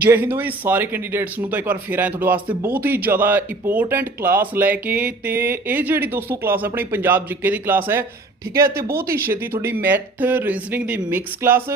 ਜੈ ਹਿੰਦ ਵੀ ਸਾਰੇ ਕੈਂਡੀਡੇਟਸ ਨੂੰ ਤਾਂ ਇੱਕ ਵਾਰ ਫੇਰ ਆਏ ਤੁਹਾਡੇ ਵਾਸਤੇ ਬਹੁਤ ਹੀ ਜ਼ਿਆਦਾ ਇੰਪੋਰਟੈਂਟ ਕਲਾਸ ਲੈ ਕੇ ਤੇ ਇਹ ਜਿਹੜੀ ਦੋਸਤੋ ਕਲਾਸ ਆਪਣੀ ਪੰਜਾਬ ਜੀਕੇ ਦੀ ਕਲਾਸ ਹੈ, ਠੀਕ ਹੈ, ਤੇ ਬਹੁਤ ਹੀ ਛੇਤੀ ਤੁਹਾਡੀ ਮੈਥ ਰੀਜ਼ਨਿੰਗ ਦੀ ਮਿਕਸ ਕਲਾਸ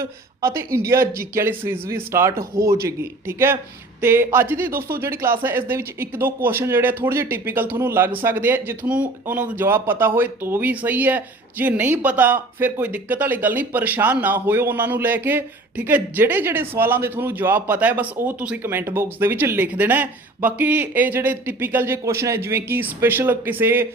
ਅਤੇ ਇੰਡੀਆ ਜੀਕੇ ਵਾਲੀ ਸੀਰੀਜ਼ ਵੀ ਸਟਾਰਟ ਹੋ ਜਾਏਗੀ, ਠੀਕ ਹੈ। ਤੇ ਅੱਜ ਦੀ ਦੋਸਤੋ ਜਿਹੜੀ ਕਲਾਸ ਹੈ, ਇਸ ਦੇ ਵਿੱਚ ਇੱਕ ਦੋ ਕੁਐਸਚਨ ਜਿਹੜੇ ਥੋੜੇ ਜਿਹੇ ਟਿਪੀਕਲ ਤੁਹਾਨੂੰ ਲੱਗ ਸਕਦੇ ਆ ਜੇ ਤੁਹਾਨੂੰ ਉਹਨਾਂ ਦਾ ਜਵਾਬ ਪਤਾ ਹੋਏ ਤਾਂ ਵੀ ਸਹੀ ਹੈ। ਜੇ ਨਹੀਂ ਪਤਾ, ਫਿਰ ਕੋਈ ਦਿੱਕਤ ਵਾਲੀ ਗੱਲ ਨਹੀਂ, ਪਰੇਸ਼ਾਨ ਨਾ ਹੋਇਓ ਉਹਨਾਂ ਨੂੰ ਲੈ ਕੇ, ਠੀਕ ਹੈ? ਜਿਹੜੇ ਜਿਹੜੇ ਸਵਾਲਾਂ ਦੇ ਤੁਹਾਨੂੰ ਜਵਾਬ ਪਤਾ ਹੈ, ਬਸ ਉਹ ਤੁਸੀਂ ਕਮੈਂਟ ਬਾਕਸ ਦੇ ਵਿੱਚ ਲਿਖ ਦੇਣਾ ਹੈ। ਬਾਕੀ ਇਹ ਜਿਹੜੇ ਟਿਪੀਕਲ ਜੇ ਕੁਐਸਚਨ ਹੈ, ਜਿਵੇਂ ਕਿ ਸਪੈਸ਼ਲ ਕਿਸੇ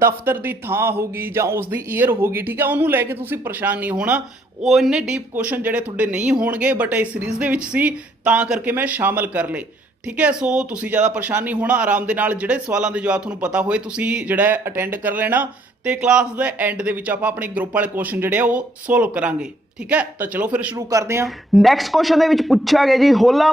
ਦਫ਼ਤਰ ਦੀ ਥਾਂ ਹੋਗੀ ਜਾਂ ਉਸ ਦੀ ਈਅਰ ਹੋਗੀ ਠੀਕ ਹੈ? ਉਹਨੂੰ ਲੈ ਕੇ ਤੁਸੀਂ ਪਰੇਸ਼ਾਨ ਨਹੀਂ ਹੋਣਾ। ਉਹ ਇੰਨੇ ਡੀਪ ਕੁਐਸਚਨ ਜਿਹੜੇ ਤੁਹਾਡੇ ਨਹੀਂ ਹੋਣਗੇ ਬਟ ਇਹ ਸੀਰੀਜ਼ ਦੇ ਵਿੱਚ ਸੀ, ਤਾਂ ਕਰਕੇ ਮੈਂ ਸ਼ਾਮਲ ਕਰ ਲਏ ਠੀਕ ਹੈ, ਸੋ ਤੁਸੀਂ ਜ਼ਿਆਦਾ ਪਰੇਸ਼ਾਨ ਨਹੀਂ ਹੋਣਾ, ਆਰਾਮ ਦੇ ਨਾਲ ਜਿਹੜੇ ਸਵਾਲਾਂ ਦੇ ਜਵਾਬ ਤੁਹਾਨੂੰ ਪਤਾ ਹੋਏ, ਤੁਸੀਂ ਜਿਹੜਾ ਅਟੈਂਡ ਕਰ ਲੈਣਾ ਤੇ ਕਲਾਸ ਦੇ ਐਂਡ ਦੇ ਵਿੱਚ ਆਪਾਂ ਆਪਣੇ ਗਰੁੱਪ ਵਾਲੇ ਕੁਐਸਚਨ ਜਿਹੜੇ ਆ, ਉਹ ਸੋਲਵ ਕਰਾਂਗੇ। ਠੀਕ ਹੈ, ਤਾਂ ਚਲੋ ਫਿਰ ਸ਼ੁਰੂ ਕਰਦੇ ਹਾਂ। ਨੈਕਸਟ ਕੁਐਸਚਨ ਦੇ ਵਿੱਚ ਪੁੱਛਿਆ ਗਿਆ ਜੀ, ਹੋਲਾ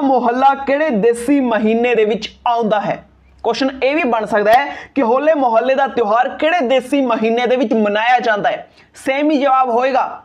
ਮੁਹੱਲਾ ਕਿਹੜੇ ਦੇਸੀ ਮਹੀਨੇ ਦੇ ਵਿੱਚ ਆਉਂਦਾ ਹੈ? ਕੁਐਸਚਨ ਇਹ ਵੀ ਬਣ ਸਕਦਾ ਹੈ ਕਿ ਹੋਲੇ ਮੁਹੱਲੇ ਦਾ ਤਿਉਹਾਰ ਕਿਹੜੇ ਦੇਸੀ ਮਹੀਨੇ ਦੇ ਵਿੱਚ ਮਨਾਇਆ ਜਾਂਦਾ ਹੈ? ਸੇਮ ਹੀ ਜਵਾਬ ਹੋਏਗਾ।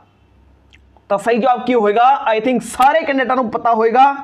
ਤਾਂ ਸਹੀ ਜਵਾਬ ਕੀ ਹੋਏਗਾ? ਆਈ ਥਿੰਕ ਸਾਰੇ ਕੈਂਡੀਡੇਟਾਂ ਨੂੰ ਪਤਾ ਹੋਏਗਾ।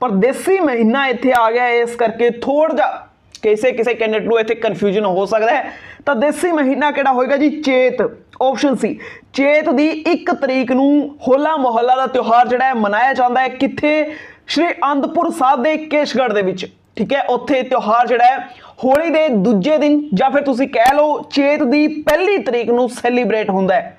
ਪਰ ਦੇਸੀ ਮਹੀਨਾ ਇੱਥੇ ਆ ਗਿਆ, ਇਸ ਕਰਕੇ ਥੋੜਾ ਜਿਹਾ ਕਿਸੇ ਕਿਸੇ ਕੈਂਡੀਡੇਟ ਨੂੰ ਇੱਥੇ ਕਨਫਿਊਜ਼ਨ ਹੋ ਸਕਦਾ ਹੈ। ਤਾਂ ਦੇਸੀ ਮਹੀਨਾ ਕਿਹੜਾ ਹੋਏਗਾ ਜੀ? ਚੇਤ ਆਪਸ਼ਨ ਸੀ ਚੇਤ ਦੀ 1 ਤਰੀਕ ਨੂੰ ਹੋਲਾ ਮੁਹੱਲਾ ਦਾ ਤਿਉਹਾਰ ਜਿਹੜਾ ਹੈ, ਮਨਾਇਆ ਜਾਂਦਾ ਹੈ ਕਿੱਥੇ? ਸ਼੍ਰੀ ਅਨੰਦਪੁਰ ਸਾਹਿਬ ਦੇ ਕੇਸ਼ਗੜ੍ਹ ਦੇ ਵਿੱਚ। ਠੀਕ ਹੈ, ਉੱਥੇ ਤਿਉਹਾਰ ਜਿਹੜਾ ਹੈ, ਹੋਲੀ ਦੇ ਦੂਜੇ ਦਿਨ ਜਾਂ ਫਿਰ ਤੁਸੀਂ ਕਹਿ ਲਓ ਚੇਤ ਦੀ ਪਹਿਲੀ ਤਰੀਕ ਨੂੰ ਸੈਲੀਬ੍ਰੇਟ ਹੁੰਦਾ ਹੈ।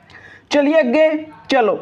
ਚਲਿਏ ਅੱਗੇ, ਚਲੋ।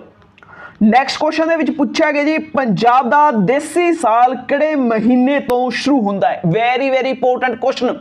ਨੈਕਸਟ ਕੁਐਸਚਨ ਦੇ ਵਿੱਚ ਪੁੱਛਿਆ ਗਿਆ ਜੀ, ਪੰਜਾਬ ਦਾ ਦੇਸੀ ਸਾਲ ਕਿਹੜੇ ਮਹੀਨੇ ਤੋਂ ਸ਼ੁਰੂ ਹੁੰਦਾ ਹੈ? ਵੈਰੀ ਵੈਰੀ ਇੰਪੋਰਟੈਂਟ ਕੁਐਸਚਨ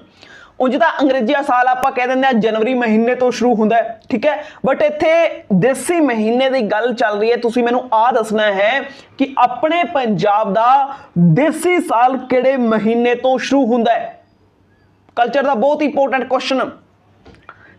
ਉਂਝ ਤਾਂ ਅੰਗਰੇਜ਼ੀਆ ਸਾਲ ਆਪਾਂ ਕਹਿ ਦਿੰਦੇ ਆ ਜਨਵਰੀ ਮਹੀਨੇ ਤੋਂ ਸ਼ੁਰੂ ਹੁੰਦਾ ਹੈ, ਠੀਕ ਹੈ? ਬਟ ਇੱਥੇ ਦੇਸੀ ਮਹੀਨੇ ਦੀ ਗੱਲ ਚੱਲ ਰਹੀ ਹੈ। ਤੁਸੀਂ ਮੈਨੂੰ ਆ ਦੱਸਣਾ ਹੈ ਕਿ ਆਪਣੇ ਪੰਜਾਬ ਦਾ ਦੇਸੀ ਸਾਲ ਕਿਹੜੇ ਮਹੀਨੇ ਤੋਂ ਸ਼ੁਰੂ ਹੁੰਦਾ ਹੈ? ਕਲਚਰ ਦਾ ਬਹੁਤ ਇੰਪੋਰਟੈਂਟ ਕੁਐਸਚਨ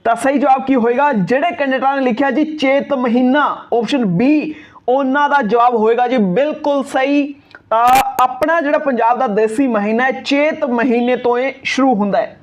ਤਾਂ ਸਹੀ ਜਵਾਬ ਕੀ ਹੋਏਗਾ? ਜਿਹੜੇ ਕੈਂਡੀਡੇਟਾਂ ਨੇ ਲਿਖਿਆ ਜੀ, ਚੇਤ ਮਹੀਨਾ ਆਪਸ਼ਨ ਬੀ ਉਹਨਾਂ ਦਾ ਜਵਾਬ ਹੋਏਗਾ ਜੀ, ਬਿਲਕੁਲ ਸਹੀ। ਤਾਂ ਆਪਣਾ ਜਿਹੜਾ ਪੰਜਾਬ ਦਾ ਦੇਸੀ ਮਹੀਨਾ ਹੈ, ਚੇਤ ਮਹੀਨੇ ਤੋਂ ਇਹ ਸ਼ੁਰੂ ਹੁੰਦਾ ਹੈ।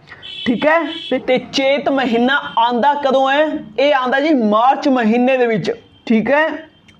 ਠੀਕ ਹੈ? ਤੇ- ਚੇਤ ਮਹੀਨਾ ਆਂਦਾ ਕਦੋਂ ਹੈ? ਇਹ ਆਂਦਾ ਜੀ ਮਾਰਚ ਮਹੀਨੇ ਦੇ ਵਿੱਚ। ਠੀਕ ਹੈ?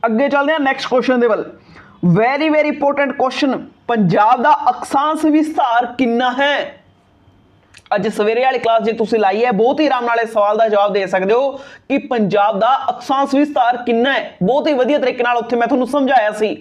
ਅੱਗੇ ਚੱਲਦੇ ਹਾਂ ਨੈਕਸਟ ਕੁਐਸਚਨ ਦੇ ਵੱਲ। Very very important question Punjab ਦਾ ਅਕਸ਼ਾਂਸ਼ ਵਿਸਥਾਰ ਕਿੰਨਾ ਹੈ? ਅੱਜ ਸਵੇਰੇ ਵਾਲੀ ਕਲਾਸ ਜੇ ਤੁਸੀਂ ਲਾਈ ਹੈ, ਬਹੁਤ ਹੀ ਆਰਾਮ ਨਾਲ ਇਸ ਸਵਾਲ ਦਾ ਜਵਾਬ ਦੇ ਸਕਦੇ ਹੋ ਕਿ ਪੰਜਾਬ ਦਾ ਅਕਸ਼ਾਂਸ਼ ਵਿਸਤਾਰ ਕਿੰਨਾ ਹੈ? ਬਹੁਤ ਹੀ ਵਧੀਆ ਤਰੀਕੇ ਨਾਲ ਉੱਥੇ ਮੈਂ ਤੁਹਾਨੂੰ ਸਮਝਾਇਆ ਸੀ।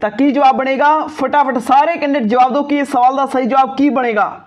ਤਾਂ ਕੀ ਜਵਾਬ ਬਣੇਗਾ? ਫਟਾਫਟ ਸਾਰੇ ਕੈਂਡੀਡੇਟ ਜਵਾਬ ਦਿਓ ਕਿ ਇਸ ਸਵਾਲ ਦਾ ਸਹੀ ਜਵਾਬ ਕੀ ਬਣੇਗਾ।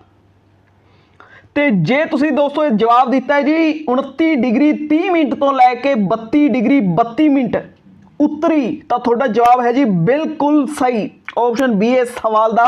ਤੇ ਜੇ ਤੁਸੀਂ ਦੋਸਤੋ ਇਹ ਜਵਾਬ ਦਿੱਤਾ ਹੈ ਜੀ 29 ਡਿਗਰੀ 30 ਮਿੰਟ ਤੋਂ ਲੈ ਕੇ 32 ਡਿਗਰੀ 32 ਮਿੰਟ ਉੱਤਰੀ, ਤਾਂ ਤੁਹਾਡਾ ਜਵਾਬ ਹੈ ਜੀ ਬਿਲਕੁਲ ਸਹੀ। ਆਪਸ਼ਨ ਬੀ ਇਸ ਸਵਾਲ ਦਾ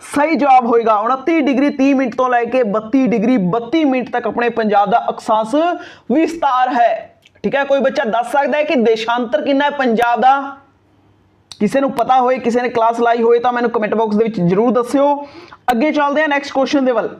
ਸਹੀ ਜਵਾਬ ਹੋਏਗਾ। 29 ਡਿਗਰੀ 30 ਮਿੰਟ ਤੋਂ ਲੈ ਕੇ 32 ਡਿਗਰੀ 32 ਮਿੰਟ ਤੱਕ ਆਪਣੇ ਪੰਜਾਬ ਦਾ ਅਕਸ਼ਾਂਸ਼ ਵਿਸਤਾਰ ਹੈ। ਠੀਕ ਹੈ, ਕੋਈ ਬੱਚਾ ਦੱਸ ਸਕਦਾ ਹੈ ਕਿ ਦੇਸ਼ਾਂਤਰ ਕਿੰਨਾ ਹੈ? ਪੰਜਾਬ ਦਾ? ਕਿਸੇ ਨੂੰ ਪਤਾ ਹੋਏ, ਕਿਸੇ ਨੇ ਕਲਾਸ ਲਾਈ ਹੋਏ ਤਾਂ ਮੈਨੂੰ ਕਮੈਂਟ ਬਾਕਸ ਦੇ ਵਿੱਚ ਜਰੂਰ ਦੱਸਿਓ। ਅੱਗੇ ਚੱਲਦੇ ਹਾਂ ਨੈਕਸਟ ਕੁਐਸਚਨ ਦੇ ਵੱਲ।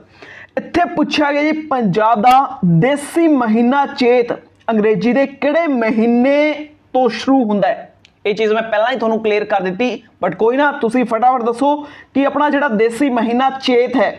ਇੱਥੇ ਪੁੱਛਿਆ ਗਿਆ ਜੀ, ਪੰਜਾਬ ਦਾ ਦੇਸੀ ਮਹੀਨਾ ਚੇਤ ਅੰਗਰੇਜ਼ੀ ਦੇ ਕਿਹੜੇ ਮਹੀਨੇ ਤੋਂ ਸ਼ੁਰੂ ਹੁੰਦਾ ਹੈ? ਇਹ ਚੀਜ਼ ਮੈਂ ਪਹਿਲਾਂ ਹੀ ਤੁਹਾਨੂੰ ਕਲੀਅਰ ਕਰ ਦਿੱਤੀ ਬਟ ਕੋਈ ਨਾ, ਤੁਸੀਂ ਫਟਾਫਟ ਦੱਸੋ ਕਿ ਆਪਣਾ ਜਿਹੜਾ ਦੇਸੀ ਮਹੀਨਾ ਚੇਤ ਹੈ,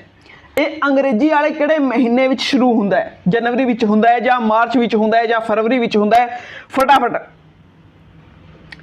ਇਹ ਅੰਗਰੇਜ਼ੀ ਵਾਲੇ ਕਿਹੜੇ ਮਹੀਨੇ ਵਿੱਚ ਸ਼ੁਰੂ ਹੁੰਦਾ ਹੈ? ਜਨਵਰੀ ਵਿੱਚ ਹੁੰਦਾ ਹੈ ਜਾਂ ਮਾਰਚ ਵਿੱਚ ਹੁੰਦਾ ਹੈ ਜਾਂ ਫਰਵਰੀ ਵਿੱਚ ਹੁੰਦਾ ਹੈ? ਫਟਾਫਟ।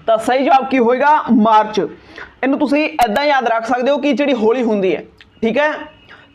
ਤਾਂ ਸਹੀ ਜਵਾਬ ਕੀ ਹੋਏਗਾ? ਮਾਰਚ। ਇਹਨੂੰ ਤੁਸੀਂ ਐਦਾਂ ਯਾਦ ਰੱਖ ਸਕਦੇ ਹੋ ਕਿ ਜਿਹੜੀ ਹੋਲੀ ਹੁੰਦੀ ਹੈ, ਠੀਕ ਹੈ?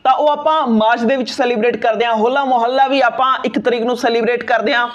ਤਾਂ ਉਹ ਆਪਾਂ ਮਾਰਚ ਦੇ ਵਿੱਚ ਸੈਲੀਬ੍ਰੇਟ ਕਰਦੇ ਹਾਂ। ਹੋਲਾ ਮੁਹੱਲਾ ਵੀ ਆਪਾਂ ਇੱਕ ਤਰੀਕ ਨੂੰ ਸੈਲੀਬ੍ਰੇਟ ਕਰਦੇ ਹਾਂ।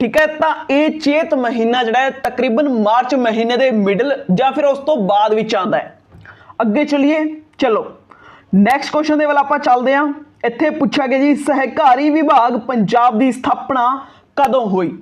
ਠੀਕ ਹੈ, ਤਾਂ ਇਹ ਚੇਤ ਮਹੀਨਾ ਜਿਹੜਾ ਹੈ, ਤਕਰੀਬਨ ਮਾਰਚ ਮਹੀਨੇ ਦੇ ਮਿਡਲ ਜਾਂ ਫਿਰ ਉਸ ਤੋਂ ਬਾਅਦ ਵਿੱਚ ਆਉਂਦਾ ਹੈ। ਅੱਗੇ ਚਲਿਏ, ਚਲੋ। ਨੈਕਸਟ ਕੁਐਸਚਨ ਦੇ ਵੱਲ ਆਪਾਂ ਚੱਲਦੇ ਹਾਂ। ਇੱਥੇ ਪੁੱਛਿਆ ਗਿਆ ਜੀ, ਸਹਿਕਾਰੀ ਵਿਭਾਗ ਪੰਜਾਬ ਦੀ ਸਥਾਪਨਾ ਕਦੋਂ ਹੋਈ?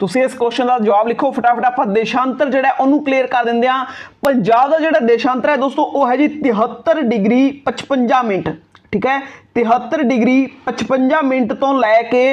ਤੁਸੀਂ ਇਸ ਕੁਐਸਚਨ ਦਾ ਜਵਾਬ ਲਿਖੋ, ਫਟਾਫਟ ਆਪਾਂ ਦੇਸ਼ਾਂਤਰ ਜਿਹੜਾ ਉਹਨੂੰ ਕਲੀਅਰ ਕਰ ਦਿੰਦੇ ਆ ਪੰਜਾਬ ਦਾ ਜਿਹੜਾ ਦੇਸ਼ਾਂਤਰ ਹੈ ਦੋਸਤੋ, ਉਹ ਹੈ ਜੀ 73 ਡਿਗਰੀ 55 ਮਿੰਟ, ਠੀਕ ਹੈ? 73 ਡਿਗਰੀ 55 ਮਿੰਟ ਤੋਂ ਲੈ ਕੇ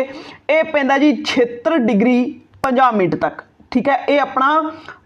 ਇਹ ਪੈਂਦਾ ਜੀ 76 ਡਿਗਰੀ 50 ਮਿੰਟ ਤੱਕ, ਠੀਕ ਹੈ? ਇਹ ਆਪਣਾ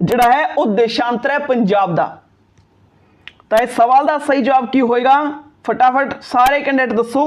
ਜਿਹੜਾ ਹੈ ਉਹ ਦੇਸ਼ਾਂਤਰ ਹੈ ਪੰਜਾਬ ਦਾ। ਤਾਂ ਇਸ ਸਵਾਲ ਦਾ ਸਹੀ ਜਵਾਬ ਕੀ ਹੋਏਗਾ? ਫਟਾਫਟ ਸਾਰੇ ਕੈਂਡੀਡੇਟ ਦੱਸੋ,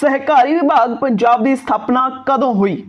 ਸਹਿਕਾਰੀ ਵਿਭਾਗ ਪੰਜਾਬ ਦੀ ਸਥਾਪਨਾ ਕਦੋਂ ਹੋਈ?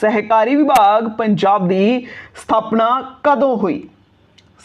ਸਹਿਕਾਰੀ ਵਿਭਾਗ ਪੰਜਾਬ ਦੀ ਸਥਾਪਨਾ ਕਦੋਂ ਹੋਈ?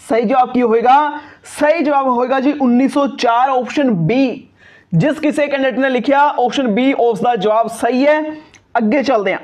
ਸਹੀ ਜਵਾਬ ਕੀ ਹੋਏਗਾ? ਸਹੀ ਜਵਾਬ ਹੋਏਗਾ ਜੀ 1904 ਆਪਸ਼ਨ ਬੀ ਜਿਸ ਕਿਸੇ ਕੈਂਡੀਡੇਟ ਨੇ ਲਿਖਿਆ ਆਪਸ਼ਨ ਬੀ ਉਸ ਦਾ ਜਵਾਬ ਸਹੀ ਹੈ। ਅੱਗੇ ਚੱਲਦੇ ਹਾਂ।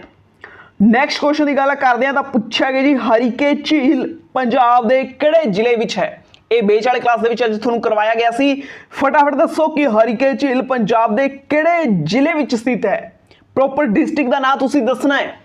ਨੈਕਸਟ ਕੁਐਸਚਨ ਦੀ ਗੱਲ ਕਰਦੇ ਹਾਂ ਤਾਂ ਪੁੱਛਿਆ ਗਿਆ ਜੀ, ਹਰੀਕੇ ਝੀਲ ਪੰਜਾਬ ਦੇ ਕਿਹੜੇ ਜ਼ਿਲ੍ਹੇ ਵਿੱਚ ਹੈ? ਇਹ ਬੇਚ ਵਾਲੇ ਕਲਾਸ ਦੇ ਵਿੱਚ ਅੱਜ ਤੁਹਾਨੂੰ ਕਰਵਾਇਆ ਗਿਆ ਸੀ। ਫਟਾਫਟ ਦੱਸੋ ਕਿ ਹਰੀਕੇ ਝੀਲ ਪੰਜਾਬ ਦੇ ਕਿਹੜੇ ਜ਼ਿਲ੍ਹੇ ਵਿੱਚ ਸਥਿਤ ਹੈ? ਪ੍ਰੋਪਰ ਡਿਸਟ੍ਰਿਕਟ ਦਾ ਨਾਮ ਤੁਸੀਂ ਦੱਸਣਾ ਹੈ।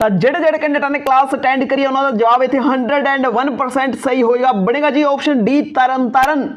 ਤਾਂ ਜਿਹੜੇ ਜਿਹੜੇ ਕੈਂਡੀਡੇਟਾਂ ਨੇ ਕਲਾਸ ਅਟੈਂਡ ਕਰੀ ਉਹਨਾਂ ਦਾ ਜਵਾਬ ਇੱਥੇ 101% ਸਹੀ ਹੋਏਗਾ। ਬਣੇਗਾ ਜੀ ਆਪਸ਼ਨ ਡੀ ਤਰਨ ਤਾਰਨ।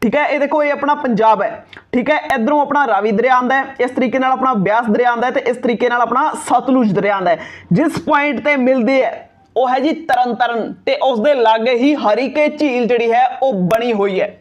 ਠੀਕ ਹੈ, ਇਹ ਦੇਖੋ, ਇਹ ਆਪਣਾ ਪੰਜਾਬ ਹੈ। ਠੀਕ ਹੈ, ਇਧਰੋਂ ਆਪਣਾ ਰਾਵੀ ਦਰਿਆ ਆਂਦਾ ਹੈ, ਇਸ ਤਰੀਕੇ ਨਾਲ ਆਪਣਾ ਬਿਆਸ ਦਰਿਆ ਆਂਦਾ ਹੈ ਤੇ ਇਸ ਤਰੀਕੇ ਨਾਲ ਆਪਣਾ ਸਤਲੁਜ ਦਰਿਆ ਆਂਦਾ ਹੈ। ਜਿਸ ਪੁਆਇੰਟ ਤੇ ਮਿਲਦੇ ਹੈ, ਉਹ ਹੈ ਜੀ ਤਰਨ ਤਾਰਨ ਤੇ ਉਸ ਦੇ ਲਾਗੇ ਹੀ ਹਰੀਕੇ ਝੀਲ ਜਿਹੜੀ ਹੈ, ਉਹ ਬਣੀ ਹੋਈ ਹੈ।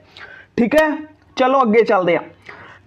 ਠੀਕ ਹੈ, ਚਲੋ ਅੱਗੇ ਚੱਲਦੇ ਹਾਂ।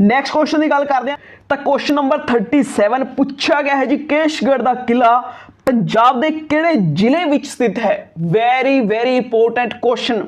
ਨੈਕਸਟ ਕੁਐਸਚਨ ਦੀ ਗੱਲ ਕਰਦੇ ਹਾਂ। ਤਾਂ ਕੁਐਸਚਨ ਨੰਬਰ 37 ਪੁੱਛਿਆ ਗਿਆ ਹੈ ਜੀ, ਕੇਸ਼ਗੜ੍ਹ ਦਾ ਕਿਲਾ ਪੰਜਾਬ ਦੇ ਕਿਹੜੇ ਜ਼ਿਲ੍ਹੇ ਵਿੱਚ ਸਥਿਤ ਹੈ? ਵੈਰੀ ਵੈਰੀ ਇੰਪੋਰਟੈਂਟ ਕੁਐਸਚਨ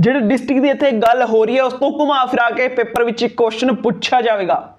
ਜਿਹੜੇ ਡਿਸਟ੍ਰਿਕਟ ਦੀ ਇੱਥੇ ਗੱਲ ਹੋ ਰਹੀ ਹੈ, ਉਸ ਤੋਂ ਘੁਮਾ ਫਿਰਾ ਕੇ ਪੇਪਰ ਵਿੱਚ ਇੱਕ ਕੁਐਸਚਨ ਪੁੱਛਿਆ ਜਾਵੇਗਾ।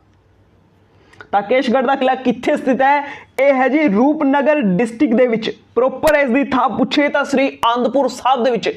ਤਾਂ ਕੇਸ਼ਗੜ੍ਹ ਦਾ ਕਿਲਾ ਕਿੱਥੇ ਸਥਿਤ ਹੈ? ਇਹ ਹੈ ਜੀ ਰੂਪਨਗਰ ਡਿਸਟ੍ਰਿਕਟ ਦੇ ਵਿੱਚ। ਪ੍ਰੋਪਰ ਇਸ ਦੀ ਥਾਂ ਪੁੱਛੇ ਤਾਂ ਸ੍ਰੀ ਆਨੰਦਪੁਰ ਸਾਹਿਬ ਦੇ ਵਿੱਚ।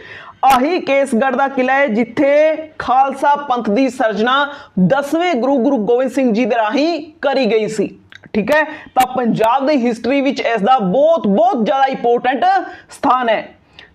ਆਹੀ ਕੇਸਗੜ੍ਹ ਦਾ ਕਿਲਾ ਹੈ, ਜਿੱਥੇ ਖਾਲਸਾ ਪੰਥ ਦੀ ਸਰਜਣਾ 10ਵੇਂ ਗੁਰੂ ਗੁਰੂ ਗੋਬਿੰਦ ਸਿੰਘ ਜੀ ਦੇ ਰਾਹੀਂ ਕਰੀ ਗਈ ਸੀ। ਠੀਕ ਹੈ? ਤਾਂ ਪੰਜਾਬ ਦੀ ਹਿਸਟਰੀ ਵਿੱਚ ਇਸ ਦਾ ਬਹੁਤ ਬਹੁਤ ਜ਼ਿਆਦਾ ਇੰਪੋਰਟੈਂਟ ਸਥਾਨ ਹੈ।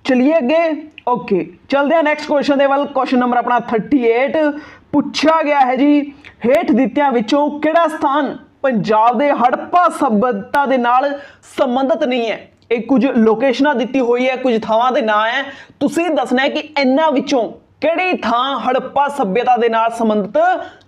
ਚਲਿਏ ਅੱਗੇ। ਓਕੇ ਚਲਦੇ ਹਾਂ ਨੈਕਸਟ ਕੁਐਸਚਨ ਦੇ ਵੱਲ। ਕੁਐਸਚਨ ਨੰਬਰ ਆਪਣਾ 38 ਪੁੱਛਿਆ ਗਿਆ ਹੈ ਜੀ, ਹੇਠ ਦਿੱਤਿਆਂ ਵਿੱਚੋਂ ਕਿਹੜਾ ਸਥਾਨ ਪੰਜਾਬ ਦੇ ਹੜੱਪਾ ਸਭਿਅਤਾ ਦੇ ਨਾਲ ਸੰਬੰਧਿਤ ਨਹੀਂ ਹੈ? ਇਹ ਕੁਝ ਲੋਕੇਸ਼ਨਾਂ ਦਿੱਤੀ ਹੋਈ ਹੈ, ਕੁਝ ਥਾਵਾਂ ਦੇ ਨਾਂ ਹੈ। ਤੁਸੀਂ ਦੱਸਣਾ ਹੈ ਕਿ ਇਹਨਾਂ ਵਿੱਚੋਂ ਕਿਹੜੀ ਥਾਂ ਹੜੱਪਾ ਸਭਿਅਤਾ ਦੇ ਨਾਲ ਸੰਬੰਧਿਤ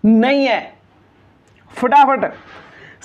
ਨਹੀਂ ਹੈ? ਫਟਾਫਟ।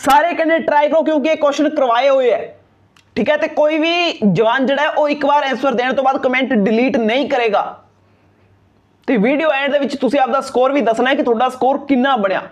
ਸਾਰੇ ਕਹਿੰਦੇ ਟਰਾਈ ਕਰੋ ਕਿਉਂਕਿ ਇਹ ਕੁਐਸਚਨ ਕਰਵਾਏ ਹੋਏ ਹੈ ਠੀਕ ਹੈ? ਤੇ ਕੋਈ ਵੀ ਜਵਾਨ ਜਿਹੜਾ ਹੈ, ਉਹ ਇੱਕ ਵਾਰ ਆਨਸਰ ਦੇਣ ਤੋਂ ਬਾਅਦ ਕਮੈਂਟ ਡਿਲੀਟ ਨਹੀਂ ਕਰੇਗਾ। ਤੇ ਵੀਡੀਓ ਐਂਡ ਦੇ ਵਿੱਚ ਤੁਸੀਂ ਆਪਦਾ ਸਕੋਰ ਵੀ ਦੱਸਣਾ ਹੈ ਕਿ ਤੁਹਾਡਾ ਸਕੋਰ ਕਿੰਨਾ ਬਣਿਆ।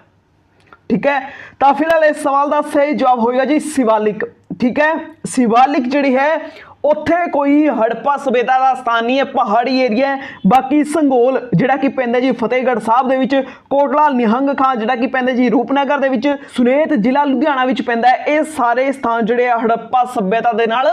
ਠੀਕ ਹੈ? ਤਾਂ ਫਿਲਹਾਲ ਇਸ ਸਵਾਲ ਦਾ ਸਹੀ ਜਵਾਬ ਹੋਏਗਾ ਜੀ ਸਿਵਾਲਿਕ। ਠੀਕ ਹੈ? ਸਿਵਾਲਿਕ ਜਿਹੜੀ ਹੈ ਉੱਥੇ ਕੋਈ ਹੜੱਪਾ ਸਭਿਅਤਾ ਦਾ ਸਥਾਨ ਨਹੀਂ ਹੈ, ਪਹਾੜੀ ਏਰੀਆ ਹੈ। ਬਾਕੀ ਸੰਗੋਲ, ਜਿਹੜਾ ਕਿ ਪੈਂਦਾ ਜੀ ਫਤਿਹਗੜ੍ਹ ਸਾਹਿਬ ਦੇ ਵਿੱਚ ਕੋਟਲਾ ਨਿਹੰਗ ਖਾਂ, ਜਿਹੜਾ ਕਿ ਪੈਂਦਾ ਜੀ ਰੂਪਨਗਰ ਦੇ ਵਿੱਚ, ਸੁਨੇਤ ਜ਼ਿਲ੍ਹਾ ਲੁਧਿਆਣਾ ਵਿੱਚ ਪੈਂਦਾ ਹੈ। ਇਹ ਸਾਰੇ ਸਥਾਨ ਜਿਹੜੇ ਆ ਹੜੱਪਾ ਸਭਿਅਤਾ ਦੇ ਨਾਲ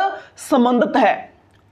ਸੰਬੰਧਿਤ ਹੈ।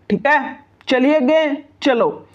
ਠੀਕ ਹੈ? ਚਲਿਏ ਅੱਗੇ, ਚਲੋ।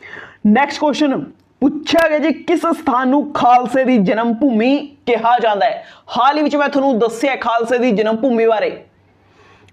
ਨੈਕਸਟ ਕੁਐਸਚਨ ਪੁੱਛਿਆ ਗਿਆ ਜੀ ਕਿਸ ਸਥਾਨ ਨੂੰ ਖਾਲਸੇ ਦੀ ਜਨਮ ਭੂਮੀ ਕਿਹਾ ਜਾਂਦਾ ਹੈ? ਹਾਲ ਹੀ ਵਿੱਚ ਮੈਂ ਤੁਹਾਨੂੰ ਦੱਸਿਆ ਖਾਲਸੇ ਦੀ ਜਨਮ ਭੂਮੀ ਬਾਰੇ।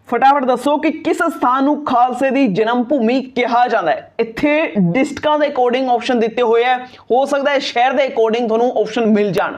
ਫਟਾਫਟ ਦੱਸੋ ਕਿ ਕਿਸ ਸਥਾਨ ਨੂੰ ਖਾਲਸੇ ਦੀ ਜਨਮ ਭੂਮੀ ਕਿਹਾ ਜਾਂਦਾ ਹੈ? ਇੱਥੇ ਡਿਸਟ੍ਰਿਕਾਂ ਦੇ ਅਕੋਰਡਿੰਗ ਆਪਸ਼ਨ ਦਿੱਤੇ ਹੋਏ ਹੈ। ਹੋ ਸਕਦਾ ਹੈ ਸ਼ਹਿਰ ਦੇ ਅਕੋਰਡਿੰਗ ਤੁਹਾਨੂੰ ਆਪਸ਼ਨ ਮਿਲ ਜਾਣ।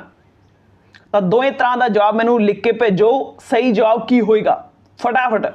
ਤਾਂ ਦੋਵੇਂ ਤਰ੍ਹਾਂ ਦਾ ਜਵਾਬ ਮੈਨੂੰ ਲਿਖ ਕੇ ਭੇਜੋ। ਸਹੀ ਜਵਾਬ ਕੀ ਹੋਏਗਾ? ਫਟਾਫਟ।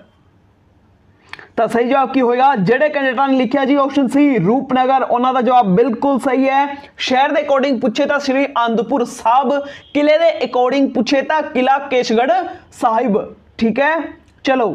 ਤਾਂ ਸਹੀ ਜਵਾਬ ਕੀ ਹੋਏਗਾ? ਜਿਹੜੇ ਕੈਂਡੀਡੇਟਾਂ ਨੇ ਲਿਖਿਆ ਜੀ ਆਪਸ਼ਨ ਸੀ, ਰੂਪਨਗਰ। ਉਹਨਾਂ ਦਾ ਜਵਾਬ ਬਿਲਕੁਲ ਸਹੀ ਹੈ। ਸ਼ਹਿਰ ਦੇ ਅਕੋਰਡਿੰਗ ਪੁੱਛੇ ਤਾਂ ਸ੍ਰੀ ਆਨੰਦਪੁਰ ਸਾਹਿਬ। ਕਿਲੇ ਦੇ ਅਕੋਰਡਿੰਗ ਪੁੱਛੇ ਤਾਂ ਕਿਲਾ ਕੇਸ਼ਗੜ੍ਹ ਸਾਹਿਬ। ਠੀਕ ਹੈ? ਚਲੋ,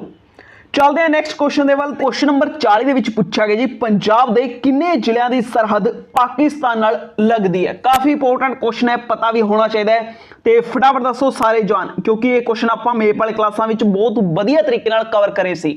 ਚੱਲਦੇ ਹਾਂ ਨੈਕਸਟ ਕੁਐਸਚਨ ਦੇ ਵੱਲ। ਕੁਐਸਚਨ ਨੰਬਰ 40 ਦੇ ਵਿੱਚ ਪੁੱਛਿਆ ਗਿਆ ਜੀ, ਪੰਜਾਬ ਦੇ ਕਿੰਨੇ ਜ਼ਿਲ੍ਹਿਆਂ ਦੀ ਸਰਹੱਦ ਪਾਕਿਸਤਾਨ ਨਾਲ ਲੱਗਦੀ ਹੈ? ਕਾਫੀ ਇੰਪੋਰਟੈਂਟ ਕੁਐਸਚਨ ਹੈ, ਪਤਾ ਵੀ ਹੋਣਾ ਚਾਹੀਦਾ ਹੈ। ਤੇ ਫਟਾਫਟ ਦੱਸੋ ਸਾਰੇ ਜਵਾਨ, ਕਿਉਂਕਿ ਇਹ ਕੁਐਸਚਨ ਆਪਾਂ ਮੇਪ ਵਾਲੇ ਕਲਾਸਾਂ ਵਿੱਚ ਬਹੁਤ ਵਧੀਆ ਤਰੀਕੇ ਨਾਲ ਕਵਰ ਕਰੇ ਸੀ।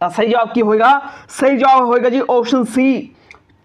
ਤਾਂ ਸਹੀ ਜਵਾਬ ਕੀ ਹੋਏਗਾ? ਸਹੀ ਜਵਾਬ ਹੋਏਗਾ ਜੀ ਆਪਸ਼ਨ ਸੀ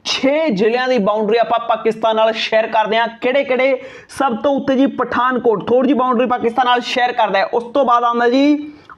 6 ਜ਼ਿਲ੍ਹਿਆਂ ਦੀ ਬਾਉਂਡਰੀ ਆਪਾਂ ਪਾਕਿਸਤਾਨ ਨਾਲ ਸ਼ੇਅਰ ਕਰਦੇ ਹਾਂ। ਕਿਹੜੇ ਕਿਹੜੇ ਸਭ ਤੋਂ ਉੱਤੇ ਜੀ ਪਠਾਨਕੋਟ। ਥੋੜੀ ਜੀ ਬਾਉਂਡਰੀ ਪਾਕਿਸਤਾਨ ਨਾਲ ਸ਼ੇਅਰ ਕਰਦਾ ਹੈ। ਉਸ ਤੋਂ ਬਾਅਦ ਆਉਂਦਾ ਜੀ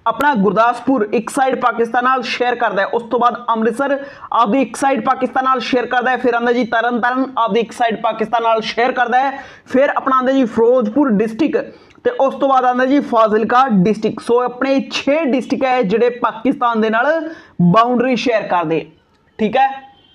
ਆਪਣਾ ਗੁਰਦਾਸਪੁਰ ਇੱਕ ਸਾਈਡ ਪਾਕਿਸਤਾਨ ਨਾਲ ਸ਼ੇਅਰ ਕਰਦਾ ਹੈ। ਉਸ ਤੋਂ ਬਾਅਦ ਅੰਮ੍ਰਿਤਸਰ ਆਪਦੀ ਇੱਕ ਸਾਈਡ ਪਾਕਿਸਤਾਨ ਨਾਲ ਸ਼ੇਅਰ ਕਰਦਾ ਹੈ। ਫਿਰ ਆਉਂਦਾ ਜੀ ਤਰਨਤਾਰਨ ਆਪਦੀ ਇੱਕ ਸਾਈਡ ਪਾਕਿਸਤਾਨ ਨਾਲ ਸ਼ੇਅਰ ਕਰਦਾ ਹੈ। ਫਿਰ ਆਪਣਾ ਆਉਂਦਾ ਜੀ ਫਿਰੋਜ਼ਪੁਰ ਡਿਸਟ੍ਰਿਕਟ ਤੇ ਉਸ ਤੋਂ ਬਾਅਦ ਆਉਂਦਾ ਜੀ ਫਾਜ਼ਿਲਕਾ ਡਿਸਟ੍ਰਿਕਟ ਸੋ ਆਪਣੇ 6 ਡਿਸਟ੍ਰਿਕਟ ਹੈ ਜਿਹੜੇ ਪਾਕਿਸਤਾਨ ਦੇ ਨਾਲ ਬਾਉਂਡਰੀ ਸ਼ੇਅਰ ਕਰਦੇ। ਠੀਕ ਹੈ?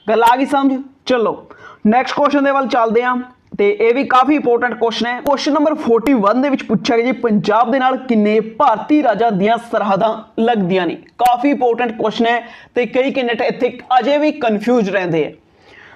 ਗੱਲ ਆ ਗਈ ਸਮਝ? ਚਲੋ ਨੈਕਸਟ ਕੁਐਸਚਨ ਦੇ ਵੱਲ ਚੱਲਦੇ ਹਾਂ। ਤੇ ਇਹ ਵੀ ਕਾਫੀ ਇੰਪੋਰਟੈਂਟ ਕੁਐਸਚਨ ਹੈ। ਕੁਐਸਚਨ ਨੰਬਰ 41 ਦੇ ਵਿੱਚ ਪੁੱਛਿਆ ਗਿਆ ਜੀ, ਪੰਜਾਬ ਦੇ ਨਾਲ ਕਿੰਨੇ ਭਾਰਤੀ ਰਾਜਾਂ ਦੀਆਂ ਸਰਹੱਦਾਂ ਲੱਗਦੀਆਂ ਨੇ? ਕਾਫੀ ਇੰਪੋਰਟੈਂਟ ਕੁਐਸਚਨ ਹੈ ਤੇ ਕਈ ਕੈਂਡੀਡੇਟ ਇੱਥੇ ਅਜੇ ਵੀ ਕਨਫਿਊਜ਼ ਰਹਿੰਦੇ ਆ।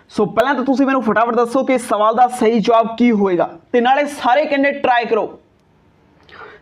ਸੋ ਪਹਿਲਾਂ ਤਾਂ ਤੁਸੀਂ ਮੈਨੂੰ ਫਟਾਫਟ ਦੱਸੋ ਕਿ ਇਸ ਸਵਾਲ ਦਾ ਸਹੀ ਜਵਾਬ ਕੀ ਹੋਏਗਾ? ਤੇ ਨਾਲੇ ਸਾਰੇ ਕੈਂਡੀਡੇਟ ਟਰਾਈ ਕਰੋ।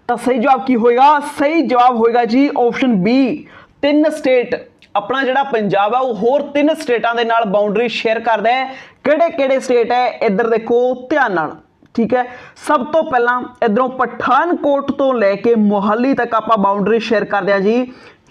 ਤਾਂ ਸਹੀ ਜਵਾਬ ਕੀ ਹੋਏਗਾ? ਸਹੀ ਜਵਾਬ ਹੋਏਗਾ ਜੀ ਆਪਸ਼ਨ ਬੀ ਤਿੰਨ ਸਟੇਟ ਆਪਣਾ ਜਿਹੜਾ ਪੰਜਾਬ ਆ, ਉਹ ਹੋਰ ਤਿੰਨ ਸਟੇਟਾਂ ਦੇ ਨਾਲ ਬਾਉਂਡਰੀ ਸ਼ੇਅਰ ਕਰਦਾ ਹੈ ਕਿਹੜੇ ਕਿਹੜੇ ਸਟੇਟ ਹੈ ਇੱਧਰ ਦੇਖੋ, ਧਿਆਨ ਨਾਲ, ਠੀਕ ਹੈ? ਸਭ ਤੋਂ ਪਹਿਲਾਂ ਇਧਰੋਂ ਪਠਾਨਕੋਟ ਤੋਂ ਲੈ ਕੇ ਮੋਹਾਲੀ ਤੱਕ ਆਪਾਂ ਬਾਉਂਡਰੀ ਸ਼ੇਅਰ ਕਰਦੇ ਹਾਂ ਜੀ,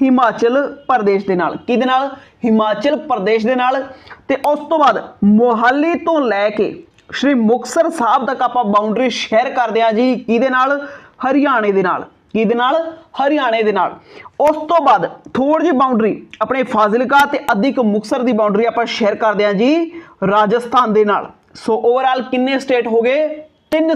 ਹਿਮਾਚਲ ਪ੍ਰਦੇਸ਼ ਦੇ ਨਾਲ। ਕਿਹਦੇ ਨਾਲ? ਹਿਮਾਚਲ ਪ੍ਰਦੇਸ਼ ਦੇ ਨਾਲ। ਤੇ ਉਸ ਤੋਂ ਬਾਅਦ ਮੋਹਾਲੀ ਤੋਂ ਲੈ ਕੇ ਸ਼੍ਰੀ ਮੁਕਤਸਰ ਸਾਹਿਬ ਤੱਕ ਆਪਾਂ ਬਾਉਂਡਰੀ ਸ਼ੇਅਰ ਕਰਦੇ ਹਾਂ ਜੀ, ਕਿਹਦੇ ਨਾਲ? ਹਰਿਆਣੇ ਦੇ ਨਾਲ। ਕਿਹਦੇ ਨਾਲ? ਹਰਿਆਣੇ ਦੇ ਨਾਲ। ਉਸ ਤੋਂ ਬਾਅਦ ਥੋੜੀ ਜਿਹੀ ਬਾਉਂਡਰੀ ਆਪਣੇ ਫਾਜ਼ਿਲਕਾ ਤੇ ਅਧਿਕ ਮੁਕਤਸਰ ਦੀ ਬਾਉਂਡਰੀ ਆਪਾਂ ਸ਼ੇਅਰ ਕਰਦੇ ਹਾਂ ਜੀ, ਰਾਜਸਥਾਨ ਦੇ ਨਾਲ। ਸੋ ਓਵਰਆਲ ਕਿੰਨੇ ਸਟੇਟ ਹੋ ਗਏ? ਤਿੰਨ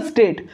ਸਟੇਟ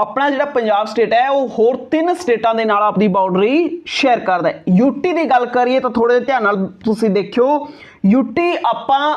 ਆਪਣਾ ਜਿਹੜਾ ਪੰਜਾਬ ਸਟੇਟ ਹੈ, ਉਹ ਹੋਰ ਤਿੰਨ ਸਟੇਟਾਂ ਦੇ ਨਾਲ ਆਪਣੀ ਬਾਉਂਡਰੀ ਸ਼ੇਅਰ ਕਰਦਾ ਹੈ। ਯੂਟੀ ਦੀ ਗੱਲ ਕਰੀਏ ਤਾਂ ਥੋੜੇ ਧਿਆਨ ਨਾਲ ਤੁਸੀਂ ਦੇਖਿਓ। ਯੂਟੀ ਆਪਾਂ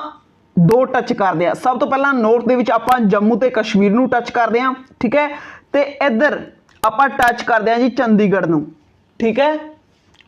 ਦੋ ਟੱਚ ਕਰਦੇ ਆ ਸਭ ਤੋਂ ਪਹਿਲਾਂ ਨਾਰਥ ਦੇ ਵਿੱਚ ਆਪਾਂ ਜੰਮੂ ਤੇ ਕਸ਼ਮੀਰ ਨੂੰ ਟੱਚ ਕਰਦੇ ਆ ਠੀਕ ਹੈ? ਤੇ ਇੱਧਰ ਆਪਾਂ ਟੱਚ ਕਰਦੇ ਹਾਂ ਜੀ ਚੰਡੀਗੜ੍ਹ ਨੂੰ। ਠੀਕ ਹੈ?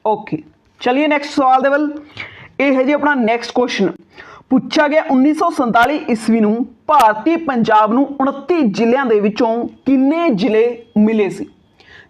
ਓਕੇ ਚਲਿਏ ਨੈਕਸਟ ਸਵਾਲ ਦੇ ਵੱਲ। ਇਹ ਹੈ ਜੀ ਆਪਣਾ ਨੈਕਸਟ ਕੁਐਸਚਨ ਪੁੱਛਿਆ ਗਿਆ 1947 ਈਸਵੀ ਨੂੰ ਭਾਰਤੀ ਪੰਜਾਬ ਨੂੰ 29 ਜ਼ਿਲ੍ਹਿਆਂ ਦੇ ਵਿੱਚੋਂ ਕਿੰਨੇ ਜ਼ਿਲ੍ਹੇ ਮਿਲੇ ਸੀ?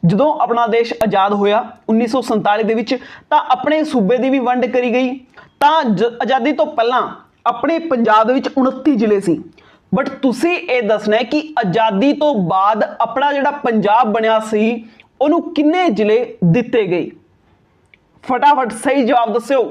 ਜਦੋਂ ਆਪਣਾ ਦੇਸ਼ ਆਜ਼ਾਦ ਹੋਇਆ 1947 ਦੇ ਵਿੱਚ, ਤਾਂ ਆਪਣੇ ਸੂਬੇ ਦੀ ਵੀ ਵੰਡ ਕਰੀ ਗਈ। ਤਾਂ ਜ- ਆਜ਼ਾਦੀ ਤੋਂ ਪਹਿਲਾਂ ਆਪਣੇ ਪੰਜਾਬ ਦੇ ਵਿੱਚ 29 ਜ਼ਿਲ੍ਹੇ ਸੀ। ਬਟ ਤੁਸੀਂ ਇਹ ਦੱਸਣਾ ਹੈ ਕਿ ਆਜ਼ਾਦੀ ਤੋਂ ਬਾਅਦ ਆਪਣਾ ਜਿਹੜਾ ਪੰਜਾਬ ਬਣਿਆ ਸੀ, ਉਹਨੂੰ ਕਿੰਨੇ ਜ਼ਿਲ੍ਹੇ ਦਿੱਤੇ ਗਏ? ਫਟਾਫਟ ਸਹੀ ਜਵਾਬ ਦੱਸਿਓ।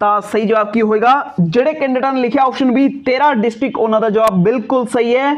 ਤਾਂ ਸਹੀ ਜਵਾਬ ਕੀ ਹੋਏਗਾ? ਜਿਹੜੇ ਕੈਂਡੀਡੇਟਾਂ ਨੇ ਲਿਖਿਆ ਆਪਸ਼ਨ ਬੀ 13 ਡਿਸਟ੍ਰਿਕਟ ਉਹਨਾਂ ਦਾ ਜਵਾਬ ਬਿਲਕੁਲ ਸਹੀ ਹੈ।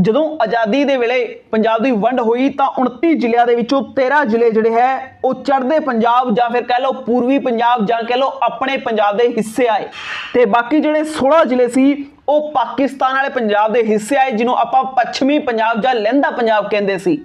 ਜਦੋਂ ਆਜ਼ਾਦੀ ਦੇ ਵੇਲੇ ਪੰਜਾਬ ਦੀ ਵੰਡ ਹੋਈ ਤਾਂ 29 ਜ਼ਿਲ੍ਹਿਆਂ ਦੇ ਵਿੱਚੋਂ 13 ਜ਼ਿਲ੍ਹੇ ਜਿਹੜੇ ਹੈ, ਉਹ ਚੜ੍ਹਦੇ ਪੰਜਾਬ ਜਾਂ ਫਿਰ ਕਹਿ ਲਓ ਪੂਰਬੀ ਪੰਜਾਬ ਜਾਂ ਕਹਿ ਲਓ ਆਪਣੇ ਪੰਜਾਬ ਦੇ ਹਿੱਸੇ ਆਏ। ਤੇ ਬਾਕੀ ਜਿਹੜੇ 16 ਜ਼ਿਲ੍ਹੇ ਸੀ, ਉਹ ਪਾਕਿਸਤਾਨ ਵਾਲੇ ਪੰਜਾਬ ਦੇ ਹਿੱਸੇ ਆਏ, ਜਿਹਨੂੰ ਆਪਾਂ ਪੱਛਮੀ ਪੰਜਾਬ ਜਾਂ ਲਹਿੰਦਾ ਪੰਜਾਬ ਕਹਿੰਦੇ ਸੀ।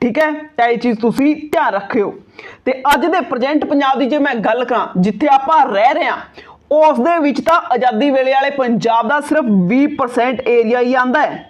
ਠੀਕ ਹੈ, ਤਾਂ ਇਹ ਚੀਜ਼ ਤੁਸੀਂ ਧਿਆਨ ਰੱਖਿਓ। ਤੇ ਅੱਜ ਦੇ ਪ੍ਰੈਜ਼ੈਂਟ ਪੰਜਾਬ ਦੀ ਜੇ ਮੈਂ ਗੱਲ ਕਰਾਂ, ਜਿੱਥੇ ਆਪਾਂ ਰਹਿ ਰਹੇ ਹਾਂ, ਉਸ ਦੇ ਵਿੱਚ ਤਾਂ ਆਜ਼ਾਦੀ ਵੇਲੇ ਵਾਲੇ ਪੰਜਾਬ ਦਾ ਸਿਰਫ 20% ਏਰੀਆ ਹੀ ਆਂਦਾ ਹੈ।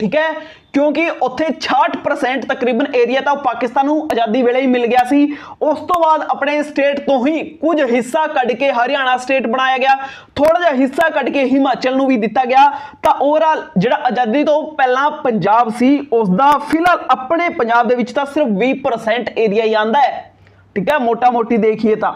ਠੀਕ ਹੈ? ਕਿਉਂਕਿ ਉੱਥੇ 66% ਤਕਰੀਬਨ ਏਰੀਆ ਤਾਂ ਪਾਕਿਸਤਾਨ ਨੂੰ ਆਜ਼ਾਦੀ ਵੇਲੇ ਹੀ ਮਿਲ ਗਿਆ ਸੀ। ਉਸ ਤੋਂ ਬਾਅਦ ਆਪਣੇ ਸਟੇਟ ਤੋਂ ਹੀ ਕੁਝ ਹਿੱਸਾ ਕੱਢ ਕੇ ਹਰਿਆਣਾ ਸਟੇਟ ਬਣਾਇਆ ਗਿਆ। ਥੋੜਾ ਜਿਹਾ ਹਿੱਸਾ ਕੱਢ ਕੇ ਹਿਮਾਚਲ ਨੂੰ ਵੀ ਦਿੱਤਾ ਗਿਆ। ਤਾਂ ਓਵਰਆਲ ਜਿਹੜਾ ਆਜ਼ਾਦੀ ਤੋਂ ਪਹਿਲਾਂ ਪੰਜਾਬ ਸੀ ਉਸ ਦਾ ਫਿਲਹਾਲ ਆਪਣੇ ਪੰਜਾਬ ਦੇ ਵਿੱਚ ਤਾਂ ਸਿਰਫ 20% ਏਰੀਆ ਹੀ ਆਂਦਾ ਹੈ। ਠੀਕ ਹੈ? ਮੋਟਾ ਮੋਟੀ ਦੇਖੀਏ ਤਾਂ।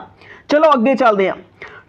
ਚਲੋ ਅੱਗੇ ਚੱਲਦੇ ਹਾਂ।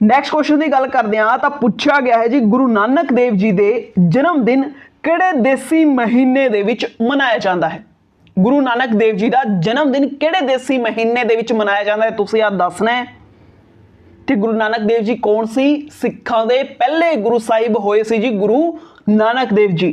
ਨੈਕਸਟ ਕੁਐਸਚਨ ਦੀ ਗੱਲ ਕਰਦੇ ਹਾਂ। ਤਾਂ ਪੁੱਛਿਆ ਗਿਆ ਹੈ ਜੀ, ਗੁਰੂ ਨਾਨਕ ਦੇਵ ਜੀ ਦੇ ਜਨਮ ਦਿਨ ਕਿਹੜੇ ਦੇਸੀ ਮਹੀਨੇ ਦੇ ਵਿੱਚ ਮਨਾਇਆ ਜਾਂਦਾ ਹੈ? ਗੁਰੂ ਨਾਨਕ ਦੇਵ ਜੀ ਦਾ ਜਨਮ ਦਿਨ ਕਿਹੜੇ ਦੇਸੀ ਮਹੀਨੇ ਦੇ ਵਿੱਚ ਮਨਾਇਆ ਜਾਂਦਾ ਹੈ? ਤੁਸੀਂ ਆ ਦੱਸਣਾ ਹੈ। ਤੇ ਗੁਰੂ ਨਾਨਕ ਦੇਵ ਜੀ ਕੌਣ ਸੀ? ਸਿੱਖਾਂ ਦੇ ਪਹਿਲੇ ਗੁਰੂ ਸਾਹਿਬ ਹੋਏ ਸੀ ਜੀ ਗੁਰੂ ਨਾਨਕ ਦੇਵ ਜੀ।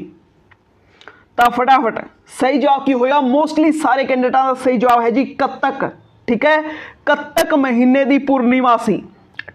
ਤਾਂ ਫਟਾਫਟ, ਸਹੀ ਜਵਾਬ ਕੀ ਹੋਏਗਾ? ਮੋਸਟਲੀ ਸਾਰੇ ਕੈਂਡੀਡੇਟਾਂ ਦਾ ਸਹੀ ਜਵਾਬ ਹੈ ਜੀ ਕੱਤਕ, ਠੀਕ ਹੈ? ਕੱਤਕ ਮਹੀਨੇ ਦੀ ਪੂਰਨਿਮਾ ਸੀ।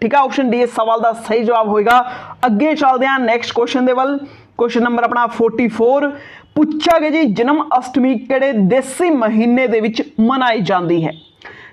ਠੀਕ ਹੈ ਆਪਸ਼ਨ ਡੀ ਇਸ ਸਵਾਲ ਦਾ ਸਹੀ ਜਵਾਬ ਹੋਏਗਾ। ਅੱਗੇ ਚੱਲਦੇ ਹਾਂ ਨੈਕਸਟ ਕੁਐਸਚਨ ਦੇ ਵੱਲ। ਕੁਐਸਚਨ ਨੰਬਰ ਆਪਣਾ 44 ਪੁੱਛਿਆ ਗਿਆ ਜੀ ਜਨਮ ਅਸ਼ਟਮੀ ਕਿਹੜੇ ਦੇਸੀ ਮਹੀਨੇ ਦੇ ਵਿੱਚ ਮਨਾਈ ਜਾਂਦੀ ਹੈ?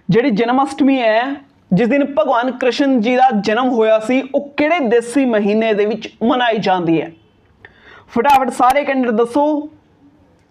ਜਿਹੜੀ ਜਨਮ ਅਸ਼ਟਮੀ ਹੈ, ਜਿਸ ਦਿਨ ਭਗਵਾਨ ਕ੍ਰਿਸ਼ਨ ਜੀ ਦਾ ਜਨਮ ਹੋਇਆ ਸੀ, ਉਹ ਕਿਹੜੇ ਦੇਸੀ ਮਹੀਨੇ ਦੇ ਵਿੱਚ ਮਨਾਈ ਜਾਂਦੀ ਹੈ? ਫਟਾਫਟ ਸਾਰੇ ਕੈਂਡੀਡੇਟ ਦੱਸੋ।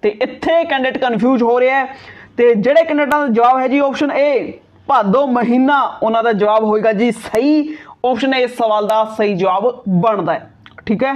ਤੇ ਇੱਥੇ ਕੈਂਡੀਡੇਟ ਕਨਫਿਊਜ਼ ਹੋ ਰਿਹਾ ਹੈ। ਤੇ ਜਿਹੜੇ ਕੈਂਡੀਡੇਟਾਂ ਦਾ ਜਵਾਬ ਹੈ ਜੀ ਆਪਸ਼ਨ ਏ ਭਾਦੋ ਮਹੀਨਾ ਉਹਨਾਂ ਦਾ ਜਵਾਬ ਹੋਏਗਾ ਜੀ ਸਹੀ। ਆਪਸ਼ਨ ਏ ਇਸ ਸਵਾਲ ਦਾ ਸਹੀ ਜਵਾਬ ਬਣਦਾ ਹੈ। ਠੀਕ ਹੈ?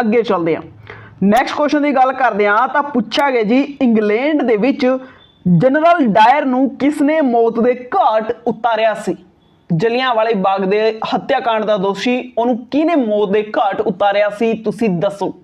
ਅੱਗੇ ਚੱਲਦੇ ਹਾਂ। ਨੈਕਸਟ ਕੁਐਸਚਨ ਦੀ ਗੱਲ ਕਰਦੇ ਹਾਂ, ਤਾਂ ਪੁੱਛਿਆ ਗਿਆ ਜੀ, ਇੰਗਲੈਂਡ ਦੇ ਵਿੱਚ ਜਨਰਲ ਡਾਇਰ ਨੂੰ ਕਿਸਨੇ ਮੌਤ ਦੇ ਘਾਟ ਉਤਾਰਿਆ ਸੀ? ਜਲਿਆਂ ਵਾਲੇ ਬਾਗ ਦੇ ਹੱਤਿਆਕਾਂਡ ਦਾ ਦੋਸ਼ੀ, ਉਹਨੂੰ ਕਿਹਨੇ ਮੌਤ ਦੇ ਘਾਟ ਉਤਾਰਿਆ ਸੀ, ਤੁਸੀਂ ਦੱਸੋ?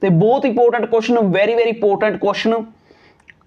ਤੇ ਬਹੁਤ important question very very important question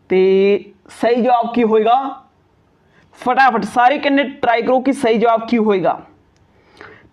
ਤੇ ਸਹੀ ਜਵਾਬ ਕੀ ਹੋਏਗਾ? ਫਟਾਫਟ ਸਾਰੇ ਕਹਿੰਦੇ ਟਰਾਈ ਕਰੋ ਕਿ ਸਹੀ ਜਵਾਬ ਕੀ ਹੋਏਗਾ।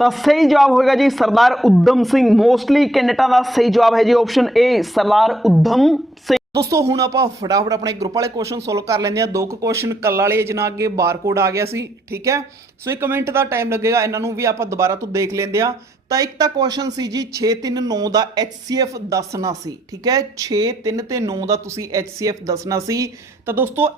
ਤਾਂ ਸਹੀ ਜਵਾਬ ਹੋਏਗਾ ਜੀ ਸਰਦਾਰ ਉਦਮ ਸਿੰਘ। ਮੋਸਟਲੀ ਕੈਨੇਡਾ ਦਾ ਸਹੀ ਜਵਾਬ ਹੈ ਜੀ ਆਪਸ਼ਨ ਏ ਸਰਦਾਰ ਉਦਮ ਸਿੰਘ। ਦੋਸਤੋ, ਹੁਣ ਆਪਾਂ ਫਟਾਫਟ ਆਪਣੇ ਗਰੁੱਪ ਵਾਲੇ ਕੁਐਸਚਨ ਸੋਲਵ ਕਰ ਲੈਂਦੇ ਆ ਦੋ ਕੁ ਕੁਐਸਚਨ ਕੱਲ ਵਾਲੇ ਜਿਨ੍ਹਾਂ ਅੱਗੇ ਬਾਰਕੋਡ ਆ ਗਿਆ ਸੀ, ਠੀਕ ਹੈ? ਸੋ ਇੱਕ ਮਿੰਟ ਦਾ ਟਾਈਮ ਲੱਗੇਗਾ, ਇਹਨਾਂ ਨੂੰ ਵੀ ਆਪਾਂ ਦੁਬਾਰਾ ਤੋਂ ਦੇਖ ਲੈਂਦੇ ਆ ਤਾਂ ਇੱਕ ਤਾਂ ਕੁਐਸਚਨ ਸੀ ਜੀ 639 ਦਾ HCF ਦੱਸਣਾ ਸੀ, ਠੀਕ ਹੈ? 6 3 ਤੇ 9 ਦਾ ਤੁਸੀਂ HCF ਦੱਸਣਾ ਸੀ। ਤਾਂ ਦੋਸਤੋ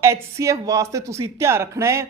HCF ਵਾਸਤੇ ਤੁਸੀਂ ਧਿਆਨ ਰੱਖਣਾ ਹੈ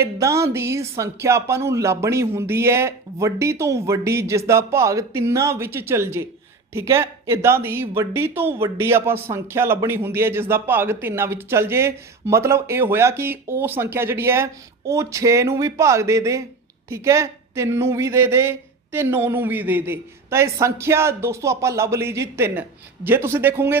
ਇਦਾਂ ਦੀ ਸੰਖਿਆ ਆਪਾਂ ਨੂੰ ਲੱਭਣੀ ਹੁੰਦੀ ਹੈ, ਵੱਡੀ ਤੋਂ ਵੱਡੀ ਜਿਸ ਦਾ ਭਾਗ ਤਿੰਨਾਂ ਵਿੱਚ ਚਲ ਜੇ। ਠੀਕ ਹੈ? ਇਦਾਂ ਦੀ ਵੱਡੀ ਤੋਂ ਵੱਡੀ ਆਪਾਂ ਸੰਖਿਆ ਲੱਭਣੀ ਹੁੰਦੀ ਹੈ ਜਿਸ ਦਾ ਭਾਗ ਤਿੰਨਾਂ ਵਿੱਚ ਚੱਲ ਜੇ। ਮਤਲਬ ਇਹ ਹੋਇਆ ਕਿ ਉਹ ਸੰਖਿਆ ਜਿਹੜੀ ਹੈ, ਉਹ 6 ਨੂੰ ਵੀ ਭਾਗ ਦੇ ਦੇ, ਠੀਕ ਹੈ? 3 ਨੂੰ ਵੀ ਦੇ ਦੇ ਤੇ 9 ਨੂੰ ਵੀ ਦੇ ਦੇ। ਤਾਂ ਇਹ ਸੰਖਿਆ ਦੋਸਤੋ ਆਪਾਂ ਲੱਭ ਲਈ ਜੀ 3 ਜੇ ਤੁਸੀਂ ਦੇਖੋਗੇ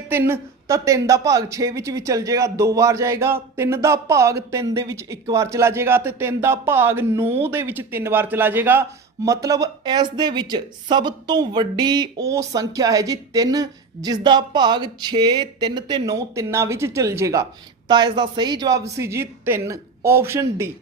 3 ਤਾਂ 3 ਦਾ ਭਾਗ 6 ਵਿੱਚ ਵੀ ਚਲ ਜਾਏਗਾ, ਦੋ ਵਾਰ ਜਾਏਗਾ 3 ਦਾ ਭਾਗ 3 ਦੇ ਵਿੱਚ ਇੱਕ ਵਾਰ ਚਲਾ ਜਾਏਗਾ ਤੇ 3 ਦਾ ਭਾਗ 9 ਦੇ ਵਿੱਚ ਤਿੰਨ ਵਾਰ ਚਲਾ ਜਾਏਗਾ। ਮਤਲਬ ਇਸ ਦੇ ਵਿੱਚ ਸਭ ਤੋਂ ਵੱਡੀ ਉਹ ਸੰਖਿਆ ਹੈ ਜੀ 3 ਜਿਸ ਦਾ ਭਾਗ 6 3 ਤੇ 9 ਤਿੰਨਾਂ ਵਿੱਚ ਚਲ ਜਾਏਗਾ। ਤਾਂ ਇਸ ਦਾ ਸਹੀ ਜਵਾਬ ਸੀ ਜੀ 3 ਆਪਸ਼ਨ ਡੀ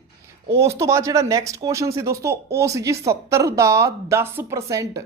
ਉਸ ਤੋਂ ਬਾਅਦ ਜਿਹੜਾ ਨੈਕਸਟ ਕੁਐਸਚਨ ਸੀ ਦੋਸਤੋ, ਉਹ ਸੀ ਜੀ 70 ਦਾ 10%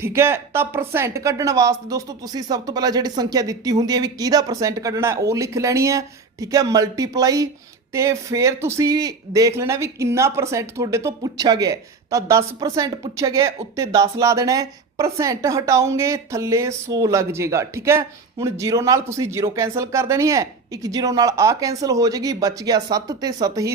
ਠੀਕ ਹੈ? ਤਾਂ ਪਰਸੈਂਟ ਕੱਢਣ ਵਾਸਤੇ ਦੋਸਤੋ, ਤੁਸੀਂ ਸਭ ਤੋਂ ਪਹਿਲਾਂ ਜਿਹੜੀ ਸੰਖਿਆ ਦਿੱਤੀ ਹੁੰਦੀ ਹੈ ਵੀ ਕਿਹਦਾ ਪਰਸੈਂਟ ਕੱਢਣਾ ਹੈ, ਉਹ ਲਿਖ ਲੈਣੀ ਹੈ, ਠੀਕ ਹੈ? ਮਲਟੀਪਲਾਈ ਤੇ ਫਿਰ ਤੁਸੀਂ ਦੇਖ ਲੈਣਾ ਵੀ ਕਿੰਨਾ ਪਰਸੈਂਟ ਤੁਹਾਡੇ ਤੋਂ ਪੁੱਛਿਆ ਗਿਆ ਤਾਂ 10% ਪੁੱਛਿਆ ਗਿਆ ਉੱਤੇ 10 ਲਾ ਦੇਣਾ ਹੈ ਪਰਸੈਂਟ ਹਟਾਓਗੇ, ਥੱਲੇ 100 ਲੱਗ ਜਾਏਗਾ, ਠੀਕ ਹੈ? ਹੁਣ 0 ਨਾਲ ਤੁਸੀਂ 0 ਕੈਨਸਲ ਕਰ ਦੇਣੀ ਹੈ, ਇੱਕ 0 ਨਾਲ ਆ ਕੈਨਸਲ ਹੋ ਜਾਏਗੀ, ਬਚ ਗਿਆ 7 ਤੇ 7 ਹੀ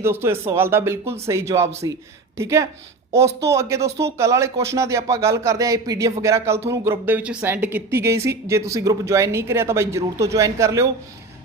ਦੋਸਤੋ, ਇਸ ਸਵਾਲ ਦਾ ਬਿਲਕੁਲ ਸਹੀ ਜਵਾਬ ਸੀ, ਠੀਕ ਹੈ? ਉਸ ਤੋਂ ਅੱਗੇ ਦੋਸਤੋ ਕੱਲ ਵਾਲੇ ਕੁਐਸਚਨਾਂ ਦੀ ਆਪਾਂ ਗੱਲ ਕਰਦੇ ਹਾਂ। ਇਹ ਪੀਡੀਐਫ ਵਗੈਰਾ ਕੱਲ ਤੁਹਾਨੂੰ ਗਰੁੱਪ ਦੇ ਵਿੱਚ ਸੈਂਡ ਕੀਤੀ ਗਈ ਸੀ। ਜੇ ਤੁਸੀਂ ਗਰੁੱਪ ਜੁਆਇਨ ਨਹੀਂ ਕਰਿਆ ਤਾਂ ਬਾਈ ਜਰੂਰ ਤੋਂ ਜੁਆਇਨ ਕਰ ਲਿਓ।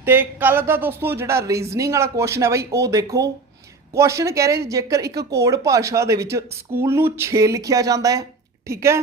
ਤੇ ਕੱਲ ਦਾ ਦੋਸਤੋ, ਜਿਹੜਾ ਰੀਜ਼ਨਿੰਗ ਵਾਲਾ ਕੁਐਸਚਨ ਹੈ ਬਾਈ, ਉਹ ਦੇਖੋ। ਕੁਐਸਚਨ ਕਹਿ ਰਹੇ ਜੇਕਰ ਇੱਕ ਕੋਡ ਭਾਸ਼ਾ ਦੇ ਵਿੱਚ ਸਕੂਲ ਨੂੰ 6 ਲਿਖਿਆ ਜਾਂਦਾ ਹੈ, ਠੀਕ ਹੈ?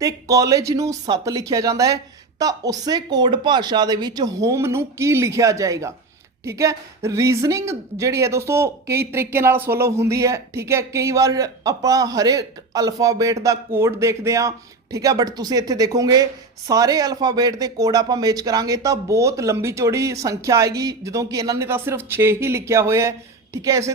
ਤੇ ਕਾਲਜ ਨੂੰ 7 ਲਿਖਿਆ ਜਾਂਦਾ ਹੈ, ਤਾਂ ਉਸੇ ਕੋਡ ਭਾਸ਼ਾ ਦੇ ਵਿੱਚ ਹੋਮ ਨੂੰ ਕੀ ਲਿਖਿਆ ਜਾਏਗਾ? ਠੀਕ ਹੈ? ਰੀਜ਼ਨਿੰਗ ਜਿਹੜੀ ਹੈ ਦੋਸਤੋ, ਕਈ ਤਰੀਕੇ ਨਾਲ ਸੋਲਵ ਹੁੰਦੀ ਹੈ, ਠੀਕ ਹੈ? ਕਈ ਵਾਰ ਆਪਾਂ ਹਰੇਕ ਅਲਫਾਬੇਟ ਦਾ ਕੋਡ ਦੇਖਦੇ ਹਾਂ, ਠੀਕ ਹੈ? ਬਟ ਤੁਸੀਂ ਇੱਥੇ ਦੇਖੋਗੇ, ਸਾਰੇ ਅਲਫਾਬੇਟ ਦੇ ਕੋਡ ਆਪਾਂ ਮੈਚ ਕਰਾਂਗੇ ਤਾਂ ਬਹੁਤ ਲੰਬੀ ਚੌੜੀ ਸੰਖਿਆ ਆਏਗੀ। ਜਦੋਂ ਕਿ ਇਹਨਾਂ ਨੇ ਤਾਂ ਸਿਰਫ 6 ਹੀ ਲਿਖਿਆ ਹੋਇਆ ਹੈ, ਠੀਕ ਹੈ? ਇਸੇ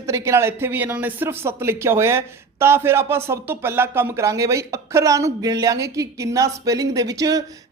ਤਰੀਕੇ ਨਾਲ ਇੱਥੇ ਵੀ ਇਹਨਾਂ ਨੇ ਸਿਰਫ 7 ਲਿਖਿਆ ਹੋਇਆ ਹੈ। ਤਾਂ ਫਿਰ ਆਪਾਂ ਸਭ ਤੋਂ ਪਹਿਲਾਂ ਕੰਮ ਕਰਾਂਗੇ ਬਈ ਅੱਖਰਾਂ ਨੂੰ ਗਿਣ ਲਿਆਂਗੇ ਕਿ ਕਿੰਨਾ ਸਪੈਲਿੰਗ ਦੇ ਵਿੱਚ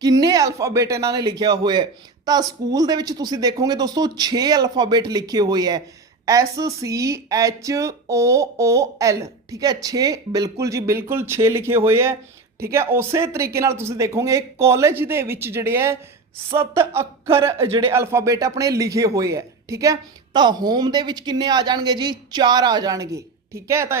ਕਿੰਨੇ ਅਲਫਾਬੇਟ ਇਹਨਾਂ ਨੇ ਲਿਖਿਆ ਹੋਇਆ ਹੈ? ਤਾਂ ਸਕੂਲ ਦੇ ਵਿੱਚ ਤੁਸੀਂ ਦੇਖੋਗੇ ਦੋਸਤੋ 6 ਅਲਫਾਬੇਟ ਲਿਖੇ ਹੋਏ ਹੈ। S C H O O L, ਠੀਕ ਹੈ? 6 ਬਿਲਕੁਲ ਜੀ, ਬਿਲਕੁਲ 6 ਲਿਖੇ ਹੋਏ ਹੈ। ਠੀਕ ਹੈ? ਉਸੇ ਤਰੀਕੇ ਨਾਲ ਤੁਸੀਂ ਦੇਖੋਗੇ ਕਾਲਜ ਦੇ ਵਿੱਚ ਜਿਹੜੇ ਹੈ, ਸੱਤ ਅੱਖਰ ਜਿਹੜੇ ਅਲਫਾਬੇਟ ਆਪਣੇ ਲਿਖੇ ਹੋਏ ਹੈ। ਠੀਕ ਹੈ? ਤਾਂ ਹੋਮ ਦੇ ਵਿੱਚ ਕਿੰਨੇ ਆ ਜਾਣਗੇ ਜੀ? 4 ਆ ਜਾਣਗੇ। ਠੀਕ ਹੈ? ਤਾਂ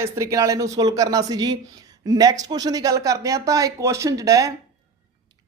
ਇਸ ਤਰੀਕੇ ਨਾਲ ਇਹਨੂੰ ਸੋਲਵ ਕਰਨਾ ਸੀ ਜੀ। ਨੈਕਸਟ ਕੁਐਸਚਨ ਦੀ ਗੱਲ ਕਰਦੇ ਹਾਂ। ਤਾਂ ਇਹ ਕੁਐਸਚਨ ਜਿਹੜਾ ਹੈ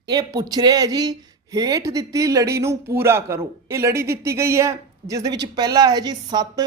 ਇਹ ਪੁੱਛ ਰਿਹਾ ਹੈ ਜੀ, ਹੇਠ ਦਿੱਤੀ ਲੜੀ ਨੂੰ ਪੂਰਾ ਕਰੋ। ਇਹ ਲੜੀ ਦਿੱਤੀ ਗਈ ਹੈ, ਜਿਸ ਦੇ ਵਿੱਚ ਪਹਿਲਾ ਹੈ ਜੀ 7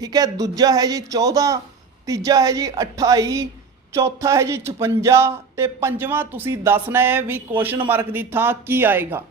ਠੀਕ ਹੈ, ਦੂਜਾ ਹੈ ਜੀ 14 ਤੀਜਾ ਹੈ ਜੀ 28 ਚੌਥਾ ਹੈ ਜੀ 56 ਤੇ ਪੰਜਵਾਂ ਤੁਸੀਂ ਦੱਸਣਾ ਹੈ ਵੀ ਕੁਐਸਚਨ ਮਾਰਕ ਦੀ ਥਾਂ ਕੀ ਆਏਗਾ।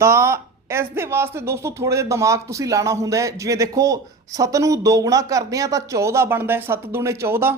ਤਾਂ ਇਸ ਦੇ ਵਾਸਤੇ ਦੋਸਤੋ ਥੋੜੇ ਜਿਹਾ ਦਿਮਾਗ ਤੁਸੀਂ ਲਾਣਾ ਹੁੰਦਾ ਹੈ। ਜਿਵੇਂ ਦੇਖੋ 7 ਨੂੰ 2 ਗੁਣਾ ਕਰਦੇ ਆ ਤਾਂ 14 ਬਣਦਾ ਹੈ। 7 ਦੂਣੇ 14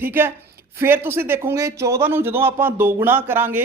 ਠੀਕ ਹੈ। ਫਿਰ ਤੁਸੀਂ ਦੇਖੋਗੇ 14 ਨੂੰ ਜਦੋਂ ਆਪਾਂ 2 ਗੁਣਾ ਕਰਾਂਗੇ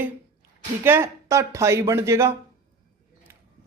ਠੀਕ ਹੈ? ਤਾਂ 28 ਬਣ ਜਾਏਗਾ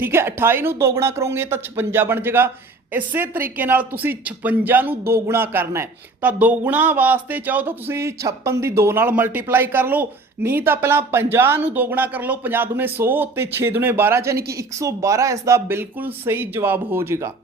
ਠੀਕ ਹੈ? 28 ਨੂੰ 2 ਗੁਣਾ ਕਰੋਗੇ ਤਾਂ 56 ਬਣ ਜਾਏਗਾ ਇਸੇ ਤਰੀਕੇ ਨਾਲ ਤੁਸੀਂ 56 ਨੂੰ 2 ਗੁਣਾ ਕਰਨਾ ਹੈ। ਤਾਂ 2 ਗੁਣਾ ਵਾਸਤੇ ਚਾਹੋ ਤਾਂ ਤੁਸੀਂ 56 ਦੀ 2 ਨਾਲ ਮਲਟੀਪਲਾਈ ਕਰ ਲਓ। ਨਹੀਂ ਤਾਂ ਪਹਿਲਾਂ 50 ਨੂੰ 2 ਗੁਣਾ ਕਰ ਲਓ। 50 ਦੁਨੇ 100 ਤੇ 6 ਦੁਨੇ 12 ਯਾਨੀ ਕਿ 112 ਇਸ ਦਾ ਬਿਲਕੁਲ ਸਹੀ ਜਵਾਬ ਹੋ ਜਾਏਗਾ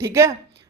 ਠੀਕ ਹੈ?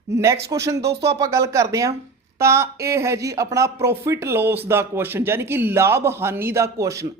ਨੈਕਸਟ ਕੁਐਸਚਨ ਦੋਸਤੋ ਆਪਾਂ ਗੱਲ ਕਰਦੇ ਹਾਂ। ਤਾਂ ਇਹ ਹੈ ਜੀ ਆਪਣਾ ਪ੍ਰੋਫਿਟ ਲਾਸ ਦਾ ਕੁਐਸਚਨ ਯਾਨੀ ਕਿ ਲਾਭ ਹਾਨੀ ਦਾ ਕੁਐਸਚਨ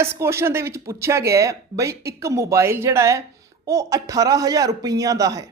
ਇਸ ਕੁਐਸਚਨ ਦੇ ਵਿੱਚ ਪੁੱਛਿਆ ਗਿਆ ਹੈ ਬਈ ਇੱਕ ਮੋਬਾਈਲ ਜਿਹੜਾ ਹੈ, ਉਹ 18000 ਰੁਪਈਆਂ ਦਾ ਹੈ।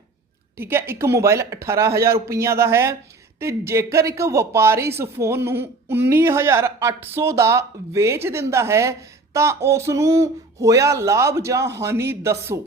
ਠੀਕ ਹੈ, ਇੱਕ ਮੋਬਾਈਲ 18000 ਰੁਪਈਆਂ ਦਾ ਹੈ ਤੇ ਜੇਕਰ ਇੱਕ ਵਪਾਰੀ ਇਸ ਫੋਨ ਨੂੰ 19800 ਦਾ ਵੇਚ ਦਿੰਦਾ ਹੈ, ਤਾਂ ਉਸ ਨੂੰ ਹੋਇਆ ਲਾਭ ਜਾਂ ਹਾਨੀ ਦੱਸੋ।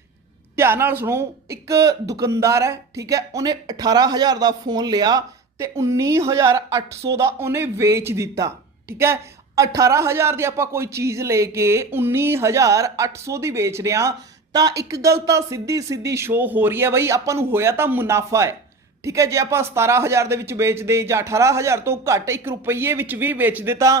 ਧਿਆਨ ਨਾਲ ਸੁਣੋ, ਇੱਕ ਦੁਕਾਨਦਾਰ ਹੈ, ਠੀਕ ਹੈ, ਉਹਨੇ 18000 ਦਾ ਫੋਨ ਲਿਆ ਤੇ 19800 ਦਾ ਉਹਨੇ ਵੇਚ ਦਿੱਤਾ। ਠੀਕ ਹੈ 18000 ਦੀ ਆਪਾਂ ਕੋਈ ਚੀਜ਼ ਲੈ ਕੇ 19800 ਦੀ ਵੇਚ ਰਹੇ ਹਾਂ, ਤਾਂ ਇੱਕ ਗੱਲ ਤਾਂ ਸਿੱਧੀ ਸਿੱਧੀ ਸ਼ੋ ਹੋ ਰਹੀ ਹੈ ਬਈ, ਆਪਾਂ ਨੂੰ ਹੋਇਆ ਤਾਂ ਮੁਨਾਫਾ ਹੈ। ਠੀਕ ਹੈ, ਜੇ ਆਪਾਂ 17000 ਦੇ ਵਿੱਚ ਵੇਚਦੇ ਜਾਂ 18000 ਤੋਂ ਘੱਟ 1 ਰੁਪਈਏ ਵਿੱਚ ਵੀ ਵੇਚਦੇ ਤਾਂ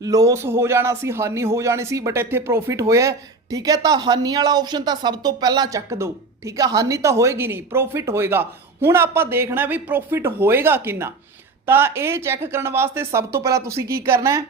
ਲੋਸ ਹੋ ਜਾਣਾ ਸੀ, ਹਾਨੀ ਹੋ ਜਾਣੀ ਸੀ ਬਟ ਇੱਥੇ ਪ੍ਰੋਫਿਟ ਹੋਇਆ ਠੀਕ ਹੈ, ਤਾਂ ਹਾਨੀ ਵਾਲਾ ਆਪਸ਼ਨ ਤਾਂ ਸਭ ਤੋਂ ਪਹਿਲਾਂ ਚੱਕ ਦਿਓ। ਠੀਕ ਹੈ, ਹਾਨੀ ਤਾਂ ਹੋਏਗੀ ਨਹੀਂ ਪ੍ਰੋਫਿਟ ਹੋਏਗਾ। ਹੁਣ ਆਪਾਂ ਦੇਖਣਾ ਵੀ ਪ੍ਰੋਫਿਟ ਹੋਏਗਾ ਕਿੰਨਾ। ਤਾਂ ਇਹ ਚੈੱਕ ਕਰਨ ਵਾਸਤੇ ਸਭ ਤੋਂ ਪਹਿਲਾਂ ਤੁਸੀਂ ਕੀ ਕਰਨਾ ਹੈ?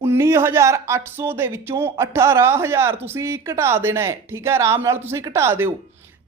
19800 ਦੇ ਵਿੱਚੋਂ 18000 ਤੁਸੀਂ ਘਟਾ ਦੇਣਾ ਹੈ। ਠੀਕ ਹੈ, ਆਰਾਮ ਨਾਲ ਤੁਸੀਂ ਘਟਾ ਦਿਓ।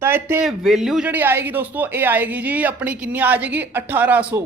ਤਾਂ ਇੱਥੇ ਵੈਲਿਊ ਜਿਹੜੀ ਆਏਗੀ ਦੋਸਤੋ, ਇਹ ਆਏਗੀ ਜੀ ਆਪਣੀ ਕਿੰਨੀ ਆ ਜਾਏਗੀ? 1800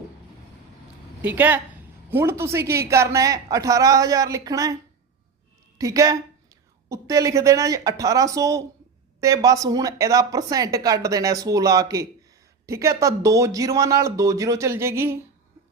ਠੀਕ ਹੈ, ਹੁਣ ਤੁਸੀਂ ਕੀ ਕਰਨਾ ਹੈ? 18000 ਲਿਖਣਾ ਹੈ। ਠੀਕ ਹੈ, ਉੱਤੇ ਲਿਖ ਦੇਣਾ ਜੀ 1800 ਤੇ ਬਸ ਹੁਣ ਇਹਦਾ ਪਰਸੈਂਟ ਕੱਟ ਦੇਣਾ 100 ਲਾ ਕੇ। ਠੀਕ ਹੈ, ਤਾਂ ਦੋ ਜ਼ੀਰੋਆਂ ਨਾਲ ਦੋ ਜ਼ੀਰੋ ਚਲ ਜੇਗੀ।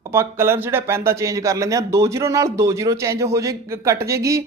ਆਪਾਂ ਕਲਰ ਜਿਹੜਾ ਪੈਨ ਦਾ ਚੇਂਜ ਕਰ ਲੈਂਦੇ ਆ ਦੋ ਜ਼ੀਰੋ ਨਾਲ ਦੋ ਜ਼ੀਰੋ ਚੇਂਜ ਹੋ ਜੇ, ਕੱਟ ਜੇਗੀ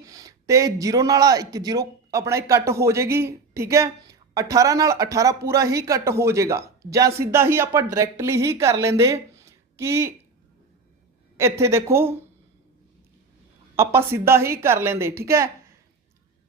ਤੇ ਜ਼ੀਰੋ ਨਾਲ ਇੱਕ ਜ਼ੀਰੋ ਆਪਣਾ ਇੱਕ ਕੱਟ ਹੋ ਜੇਗੀ, ਠੀਕ ਹੈ? 18 ਨਾਲ 18 ਪੂਰਾ ਹੀ ਕੱਟ ਹੋ ਜਾਏਗਾ ਜਾਂ ਸਿੱਧਾ ਹੀ ਆਪਾਂ ਡਾਇਰੈਕਟਲੀ ਹੀ ਕਰ ਲੈਂਦੇ ਕਿ ਇੱਥੇ ਦੇਖੋ, ਆਪਾਂ ਸਿੱਧਾ ਹੀ ਕਰ ਲੈਂਦੇ, ਠੀਕ ਹੈ?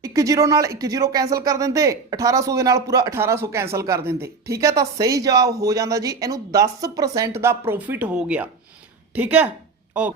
1 0 ਨਾਲ 1 0 ਕੈਨਸਲ ਕਰ ਦਿੰਦੇ 1800 ਦੇ ਨਾਲ ਪੂਰਾ 1800 ਕੈਨਸਲ ਕਰ ਦਿੰਦੇ, ਠੀਕ ਹੈ? ਤਾਂ ਸਹੀ ਜਵਾਬ ਹੋ ਜਾਂਦਾ ਜੀ, ਇਹਨੂੰ 10% ਦਾ ਪ੍ਰੋਫਿਟ ਹੋ ਗਿਆ। ਠੀਕ ਹੈ? ਓ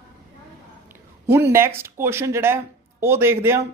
ਹੁਣ ਨੈਕਸਟ ਕੁਐਸਚਨ ਜਿਹੜਾ ਉਹ ਦੇਖਦੇ ਹਾਂ।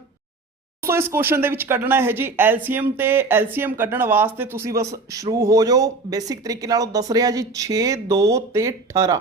ਸੋ ਇਸ ਕੁਐਸਚਨ ਦੇ ਵਿੱਚ ਕੱਢਣਾ ਹੈ ਜੀ, LCM ਤੇ LCM ਕੱਢਣ ਵਾਸਤੇ ਤੁਸੀਂ ਬਸ ਸ਼ੁਰੂ ਹੋ ਜਾਓ। ਬੇਸਿਕ ਤਰੀਕੇ ਨਾਲ ਉਹ ਦੱਸ ਰਿਹਾ ਜੀ 6 2 ਤੇ 18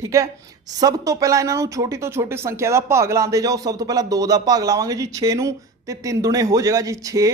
ਠੀਕ ਹੈ? ਸਭ ਤੋਂ ਪਹਿਲਾਂ ਇਹਨਾਂ ਨੂੰ ਛੋਟੀ ਤੋਂ ਛੋਟੀ ਸੰਖਿਆ ਦਾ ਭਾਗ ਲਾਉਂਦੇ ਜਾਓ। ਸਭ ਤੋਂ ਪਹਿਲਾਂ 2 ਦਾ ਭਾਗ ਲਾਵਾਂਗੇ ਜੀ 6 ਨੂੰ ਤੇ 3 ਦੁਣੇ ਹੋ ਜਾਏਗਾ ਜੀ 6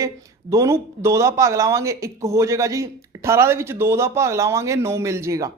2 ਨੂੰ 2 ਦਾ ਭਾਗ ਲਾਵਾਂਗੇ 1 ਹੋ ਜਾਏਗਾ ਜੀ 18 ਦੇ ਵਿੱਚ 2 ਦਾ ਭਾਗ ਲਾਵਾਂਗੇ 9 ਮਿਲ ਜਾਏਗਾ।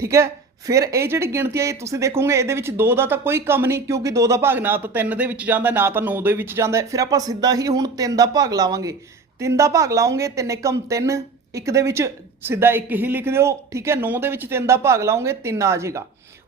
ਠੀਕ ਹੈ? ਫਿਰ ਇਹ ਜਿਹੜੀ ਗਿਣਤੀ ਹੈ, ਇਹ ਤੁਸੀਂ ਦੇਖੋਗੇ, ਇਹਦੇ ਵਿੱਚ 2 ਦਾ ਤਾਂ ਕੋਈ ਕੰਮ ਨਹੀਂ, ਕਿਉਂਕਿ 2 ਦਾ ਭਾਗ ਨਾ ਤਾਂ 3 ਦੇ ਵਿੱਚ ਜਾਂਦਾ, ਨਾ ਤਾਂ 9 ਦੇ ਵਿੱਚ ਜਾਂਦਾ। ਫਿਰ ਆਪਾਂ ਸਿੱਧਾ ਹੀ ਹੁਣ 3 ਦਾ ਭਾਗ ਲਾਵਾਂਗੇ। 3 ਦਾ ਭਾਗ ਲਾਉਂਗੇ 3 ਏਕਮ 3 ਇੱਕ ਦੇ ਵਿੱਚ ਸਿੱਧਾ ਇੱਕ ਹੀ ਲਿਖ ਦਿਓ, ਠੀਕ ਹੈ? 9 ਦੇ ਵਿੱਚ 3 ਦਾ ਭਾਗ ਲਾਉਂਗੇ 3 ਆ ਜਾਏਗਾ।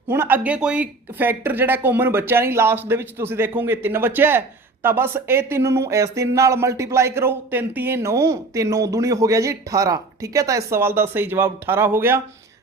ਹੁਣ ਅੱਗੇ ਕੋਈ ਫੈਕਟਰ ਜਿਹੜਾ ਕਾਮਨ ਬੱਚਾ ਨਹੀਂ ਲਾਸਟ ਦੇ ਵਿੱਚ ਤੁਸੀਂ ਦੇਖੋਗੇ, ਤਿੰਨ ਬੱਚਾ ਹੈ, ਤਾਂ ਬਸ ਇਹ ਤਿੰਨ ਨੂੰ ਇਸ ਤਿੰਨ ਨਾਲ ਮਲਟੀਪਲਾਈ ਕਰੋ 3 ਤੀਏ 9 ਤੇ 9 ਦੁਨੀ ਹੋ ਗਿਆ ਜੀ 18 ਠੀਕ ਹੈ? ਤਾਂ ਇਸ ਸਵਾਲ ਦਾ ਸਹੀ ਜਵਾਬ 18 ਹੋ ਗਿਆ।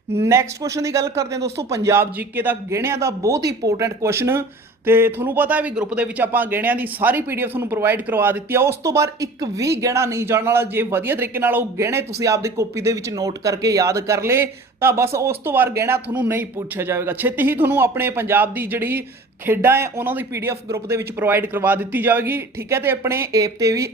ਨੈਕਸਟ ਕੁਐਸਚਨ ਦੀ ਗੱਲ ਕਰਦੇ ਹਾਂ ਦੋਸਤੋ, ਪੰਜਾਬ ਜੀਕੇ ਦਾ ਗਹਿਣਿਆਂ ਦਾ ਬਹੁਤ ਹੀ ਇੰਪੋਰਟੈਂਟ ਕੁਐਸਚਨ ਤੇ ਤੁਹਾਨੂੰ ਪਤਾ ਹੈ ਵੀ ਗਰੁੱਪ ਦੇ ਵਿੱਚ ਆਪਾਂ ਗਹਿਣਿਆਂ ਦੀ ਸਾਰੀ ਪੀਡੀਐਫ ਤੁਹਾਨੂੰ ਪ੍ਰੋਵਾਈਡ ਕਰਵਾ ਦਿੱਤੀ ਆ। ਉਸ ਤੋਂ ਬਾਅਦ ਇੱਕ ਵੀ ਗਹਿਣਾ ਨਹੀਂ ਜਾਣ ਵਾਲਾ, ਜੇ ਵਧੀਆ ਤਰੀਕੇ ਨਾਲ ਉਹ ਗਹਿਣੇ ਤੁਸੀਂ ਆਪਦੀ ਕਾਪੀ ਦੇ ਵਿੱਚ ਨੋਟ ਕਰਕੇ ਯਾਦ ਕਰ ਲੇ, ਤਾਂ ਬਸ ਉਸ ਤੋਂ ਬਾਅਦ ਗਹਿਣਾ ਤੁਹਾਨੂੰ ਨਹੀਂ ਪੁੱਛਿਆ ਜਾਵੇਗਾ। ਛੇਤੀ ਹੀ ਤੁਹਾਨੂੰ ਆਪਣੇ ਪੰਜਾਬ ਦੀ ਜਿਹੜੀ ਖੇਡਾਂ ਹੈ, ਉਹਨਾਂ ਦੀ ਪੀਡੀਐਫ ਗਰੁੱਪ ਦੇ ਵਿੱਚ ਪ੍ਰੋਵਾਈਡ ਕਰਵਾ ਦਿੱਤੀ ਜਾਵੇਗੀ। ਠੀਕ ਹੈ, ਤੇ ਆਪਣੇ ਐਪ ਤੇ ਵੀ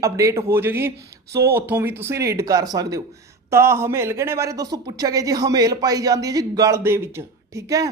ਅਪਡੇਟ ਹੋ ਜਾਏਗੀ ਸੋ ਉੱਥੋਂ ਵੀ ਤੁਸੀਂ ਰੀਡ ਕਰ ਸਕਦੇ ਹੋ। ਤਾਂ ਹਮੇਲ ਗਣੇ ਬਾਰੇ ਦੋਸਤੋ ਪੁੱਛਿਆ ਗਿਆ ਜੀ, ਹਮੇਲ ਪਾਈ ਜਾਂਦੀ ਹੈ ਜੀ ਗਲ ਦੇ ਵਿੱਚ, ਠੀਕ ਹੈ?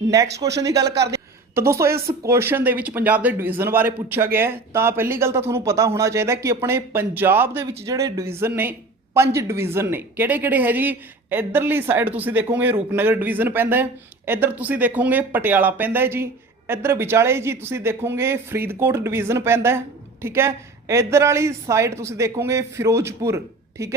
ਨੈਕਸਟ ਕੁਐਸਚਨ ਦੀ ਗੱਲ ਕਰਦੇ ਤਾਂ ਦੋਸਤੋ ਇਸ ਕੁਐਸਚਨ ਦੇ ਵਿੱਚ ਪੰਜਾਬ ਦੇ ਡਿਵੀਜ਼ਨ ਬਾਰੇ ਪੁੱਛਿਆ ਗਿਆ ਤਾਂ ਪਹਿਲੀ ਗੱਲ ਤਾਂ ਤੁਹਾਨੂੰ ਪਤਾ ਹੋਣਾ ਚਾਹੀਦਾ ਕਿ ਆਪਣੇ ਪੰਜਾਬ ਦੇ ਵਿੱਚ ਜਿਹੜੇ ਡਿਵੀਜ਼ਨ ਨੇ, ਪੰਜ ਡਿਵੀਜ਼ਨ ਨੇ, ਕਿਹੜੇ ਕਿਹੜੇ ਹੈ ਜੀ? ਇਧਰਲੀ ਸਾਈਡ ਤੁਸੀਂ ਦੇਖੋਗੇ, ਰੂਪਨਗਰ ਡਿਵੀਜ਼ਨ ਪੈਂਦਾ ਹੈ। ਇੱਧਰ ਤੁਸੀਂ ਦੇਖੋਗੇ, ਪਟਿਆਲਾ ਪੈਂਦਾ ਹੈ ਜੀ। ਇੱਧਰ ਵਿਚਾਲੇ ਜੀ ਤੁਸੀਂ ਦੇਖੋਗੇ, ਫਰੀਦਕੋਟ ਡਿਵੀਜ਼ਨ ਪੈਂਦਾ ਹੈ, ਠੀਕ ਹੈ? ਇੱਧਰ ਵਾਲੀ ਸਾਈਡ ਤੁਸੀਂ ਦੇਖੋਗੇ, ਫਿਰੋਜ਼ਪੁਰ, ਠੀਕ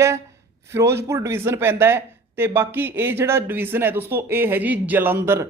ਹੈ? ਫਿਰੋਜ਼ਪੁਰ ਡਿਵੀਜ਼ਨ ਪੈਂਦਾ ਹੈ ਤੇ ਬਾਕੀ ਇਹ ਜਿਹੜਾ ਡਿਵੀਜ਼ਨ ਹੈ ਦੋਸਤੋ, ਇਹ ਹੈ ਜੀ ਜਲੰਧਰ।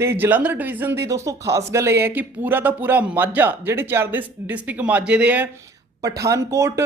ਤੇ ਜਲੰਧਰ ਡਿਵੀਜ਼ਨ ਦੀ ਦੋਸਤੋ ਖਾਸ ਗੱਲ ਇਹ ਹੈ ਕਿ ਪੂਰਾ ਦਾ ਪੂਰਾ ਮਾਝਾ, ਜਿਹੜੇ ਚਾਰ ਦੇ ਡਿਸਟ੍ਰਿਕਟ ਮਾਝੇ ਦੇ ਹੈ, ਪਠਾਨਕੋਟ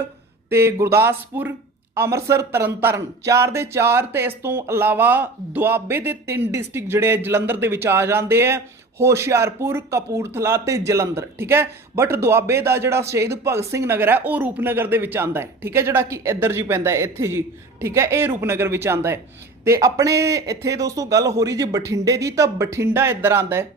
ਤੇ ਗੁਰਦਾਸਪੁਰ, ਅੰਮ੍ਰਿਤਸਰ, ਤਰਨਤਾਰਨ। ਚਾਰ ਦੇ ਚਾਰ ਤੇ ਇਸ ਤੋਂ ਇਲਾਵਾ ਦੁਆਬੇ ਦੇ ਤਿੰਨ ਡਿਸਟ੍ਰਿਕਟ ਜਿਹੜੇ ਜਲੰਧਰ ਦੇ ਵਿੱਚ ਆ ਜਾਂਦੇ ਹੈ। ਹੋਸ਼ਿਆਰਪੁਰ, ਕਪੂਰਥਲਾ ਤੇ ਜਲੰਧਰ, ਠੀਕ ਹੈ? ਬਟ ਦੁਆਬੇ ਦਾ ਜਿਹੜਾ ਸ਼ਹੀਦ ਭਗਤ ਸਿੰਘ ਨਗਰ ਹੈ, ਉਹ ਰੂਪਨਗਰ ਦੇ ਵਿੱਚ ਆਂਦਾ ਹੈ, ਠੀਕ ਹੈ? ਜਿਹੜਾ ਕਿ ਇੱਧਰ ਜੀ ਪੈਂਦਾ ਹੈ, ਇੱਥੇ ਜੀ, ਠੀਕ ਹੈ? ਇਹ ਰੂਪਨਗਰ ਵਿੱਚ ਆਂਦਾ ਹੈ। ਤੇ ਆਪਣੇ ਇੱਥੇ ਦੋਸਤੋ ਗੱਲ ਹੋ ਰਹੀ ਜੀ ਬਠਿੰਡੇ ਦੀ, ਤਾਂ ਬਠਿੰਡਾ ਇੱਧਰ ਆਂਦਾ ਹੈ।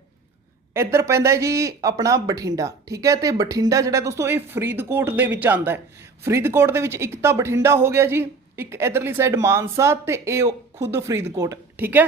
ਇੱਧਰ ਪੈਂਦਾ ਜੀ ਆਪਣਾ ਬਠਿੰਡਾ, ਠੀਕ ਹੈ? ਤੇ ਬਠਿੰਡਾ ਜਿਹੜਾ ਦੋਸਤੋ, ਇਹ ਫਰੀਦਕੋਟ ਦੇ ਵਿੱਚ ਆਂਦਾ ਹੈ। ਫਰੀਦਕੋਟ ਦੇ ਵਿੱਚ ਇੱਕ ਤਾਂ ਬਠਿੰਡਾ ਹੋ ਗਿਆ ਜੀ, ਇੱਕ ਇਧਰਲੀ ਸਾਈਡ ਮਾਨਸਾ ਤੇ ਇਹ ਖੁਦ ਫਰੀਦਕੋਟ, ਠੀਕ ਹੈ?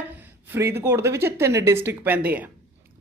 ਫਰੀਦਕੋਟ ਦੇ ਵਿੱਚ ਤਿੰਨ ਡਿਸਟ੍ਰਿਕਟ ਪੈਂਦੇ ਆ।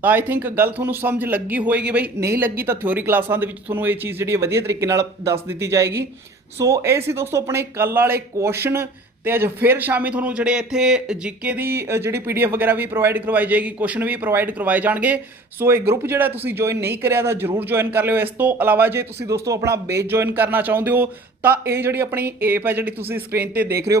ਤਾਂ ਆਈ ਥਿੰਕ ਗੱਲ ਤੁਹਾਨੂੰ ਸਮਝ ਲੱਗੀ ਹੋਏਗੀ ਬਈ ਨਹੀਂ ਲੱਗੀ ਤਾਂ ਥਿਉਰੀ ਕਲਾਸਾਂ ਦੇ ਵਿੱਚ ਤੁਹਾਨੂੰ ਇਹ ਚੀਜ਼ ਜਿਹੜੀ ਹੈ ਵਧੀਆ ਤਰੀਕੇ ਨਾਲ ਦੱਸ ਦਿੱਤੀ ਜਾਏਗੀ। ਸੋ ਇਹ ਸੀ ਦੋਸਤੋ ਆਪਣੇ ਕੱਲ ਵਾਲੇ ਕੁਐਸਚਨ ਤੇ ਅੱਜ ਫਿਰ ਸ਼ਾਮੀ ਤੁਹਾਨੂੰ ਜਿਹੜੇ ਇੱਥੇ ਜੀਕੇ ਦੀ ਅ, ਜਿਹੜੀ ਪੀਡੀਐਫ ਵਗੈਰਾ ਵੀ ਪ੍ਰੋਵਾਈਡ ਕਰਵਾਈ ਜਾਏਗੀ ਕੁਐਸਚਨ ਵੀ ਪ੍ਰੋਵਾਈਡ ਕਰਵਾਏ ਜਾਣਗੇ। ਸੋ ਇਹ ਗਰੁੱਪ ਜਿਹੜਾ ਤੁਸੀਂ ਜੁਆਇਨ ਨਹੀਂ ਕਰਿਆ ਤਾਂ ਜਰੂਰ ਜੁਆਇਨ ਕਰ ਲਿਓ। ਇਸ ਤੋਂ ਇਲਾਵਾ ਜੇ ਤੁਸੀਂ ਦੋਸਤੋ ਆਪਣਾ ਬੇਸ ਜੁਆਇਨ ਕਰਨਾ ਚਾਹੁੰਦੇ ਹੋ ਤਾਂ ਇਹ ਜਿਹੜੀ ਆਪਣੀ ਏਪ ਹੈ ਜਿਹੜੀ ਤੁਸੀਂ ਸਕਰੀਨ ਤੇ ਦੇਖ ਰਹੇ ਹੋ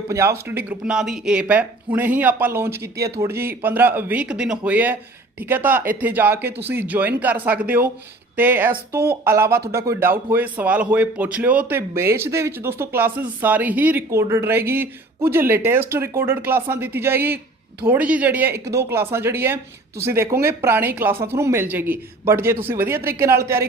ਪੰਜਾਬ ਸਟੱਡੀ ਗਰੁੱਪ ਨਾਂ ਦੀ ਏਪ ਹੈ। ਹੁਣੇ ਹੀ ਆਪਾਂ ਲਾਂਚ ਕੀਤੀ ਹੈ ਥੋੜੀ ਜੀ 15 20 ਕੁ ਦਿਨ ਹੋਏ ਹੈ। ਠੀਕ ਹੈ, ਤਾਂ ਇੱਥੇ ਜਾ ਕੇ ਤੁਸੀਂ ਜੁਆਇਨ ਕਰ ਸਕਦੇ ਹੋ। ਤੇ ਇਸ ਤੋਂ ਇਲਾਵਾ ਤੁਹਾਡਾ ਕੋਈ ਡਾਊਟ ਹੋਏ, ਸਵਾਲ ਹੋਏ, ਪੁੱਛ ਲਿਓ। ਤੇ ਬੇਚ ਦੇ ਵਿੱਚ ਦੋਸਤੋ ਕਲਾਸਿਸ ਸਾਰੀ ਹੀ ਰਿਕਾਰਡਡ ਰਹੇਗੀ। ਕੁਝ ਲੇਟੈਸਟ ਰਿਕਾਰਡਡ ਕਲਾਸਾਂ ਦਿੱਤੀ ਜਾਏਗੀ। ਥੋੜੀ ਜਿਹੀ ਜਿਹੜੀ ਹੈ, ਇੱਕ ਦੋ ਕਲਾਸਾਂ ਜਿਹੜੀ ਹੈ, ਤੁਸੀਂ ਦੇਖੋਗੇ, ਪੁਰਾਣੀ ਕਲਾਸਾਂ ਤੁਹਾਨੂੰ ਮਿਲ ਜੇਗੀ ਬਟ ਜੇ ਤੁਸੀਂ ਵਧੀਆ ਤਰੀਕੇ ਨਾਲ ਤਿਆਰੀ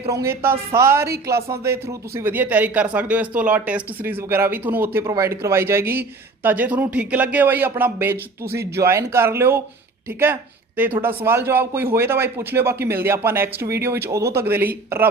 ਕਰੋਗੇ, ਤਾਂ ਸਾਰੀ ਕਲਾਸਾਂ ਦੇ ਥਰੂ ਤੁਸੀਂ ਵਧੀਆ ਤਿਆਰੀ ਕਰ ਸਕਦੇ ਹੋ। ਇਸ ਤੋਂ ਇਲਾਵਾ ਟੈਸਟ ਸੀਰੀਜ਼ ਵਗੈਰਾ ਵੀ ਤੁਹਾਨੂੰ ਉੱਥੇ ਪ੍ਰੋਵਾਈਡ ਕਰਵਾਈ ਜਾਏਗੀ। ਤਾਂ ਜੇ ਤੁਹਾਨੂੰ ਠੀਕ ਲੱਗੇ ਬਾਈ, ਆਪਣਾ ਬੇਚ ਤੁਸੀਂ ਜੁਆਇਨ ਕਰ ਲਿਓ। ਠੀਕ ਹੈ ਤੇ ਤੁਹਾਡਾ ਸਵਾਲ ਜਵਾਬ ਕੋਈ ਹੋਏ ਤਾਂ ਬਾਈ ਪੁੱਛ ਲਿਓ, ਬਾਕੀ ਮਿਲਦੇ ਆਪਾਂ ਨੈਕਸਟ ਵੀਡੀਓ ਵਿੱਚ। ਉਦੋਂ ਤੱਕ ਦੇ ਲਈ ਰੱਬ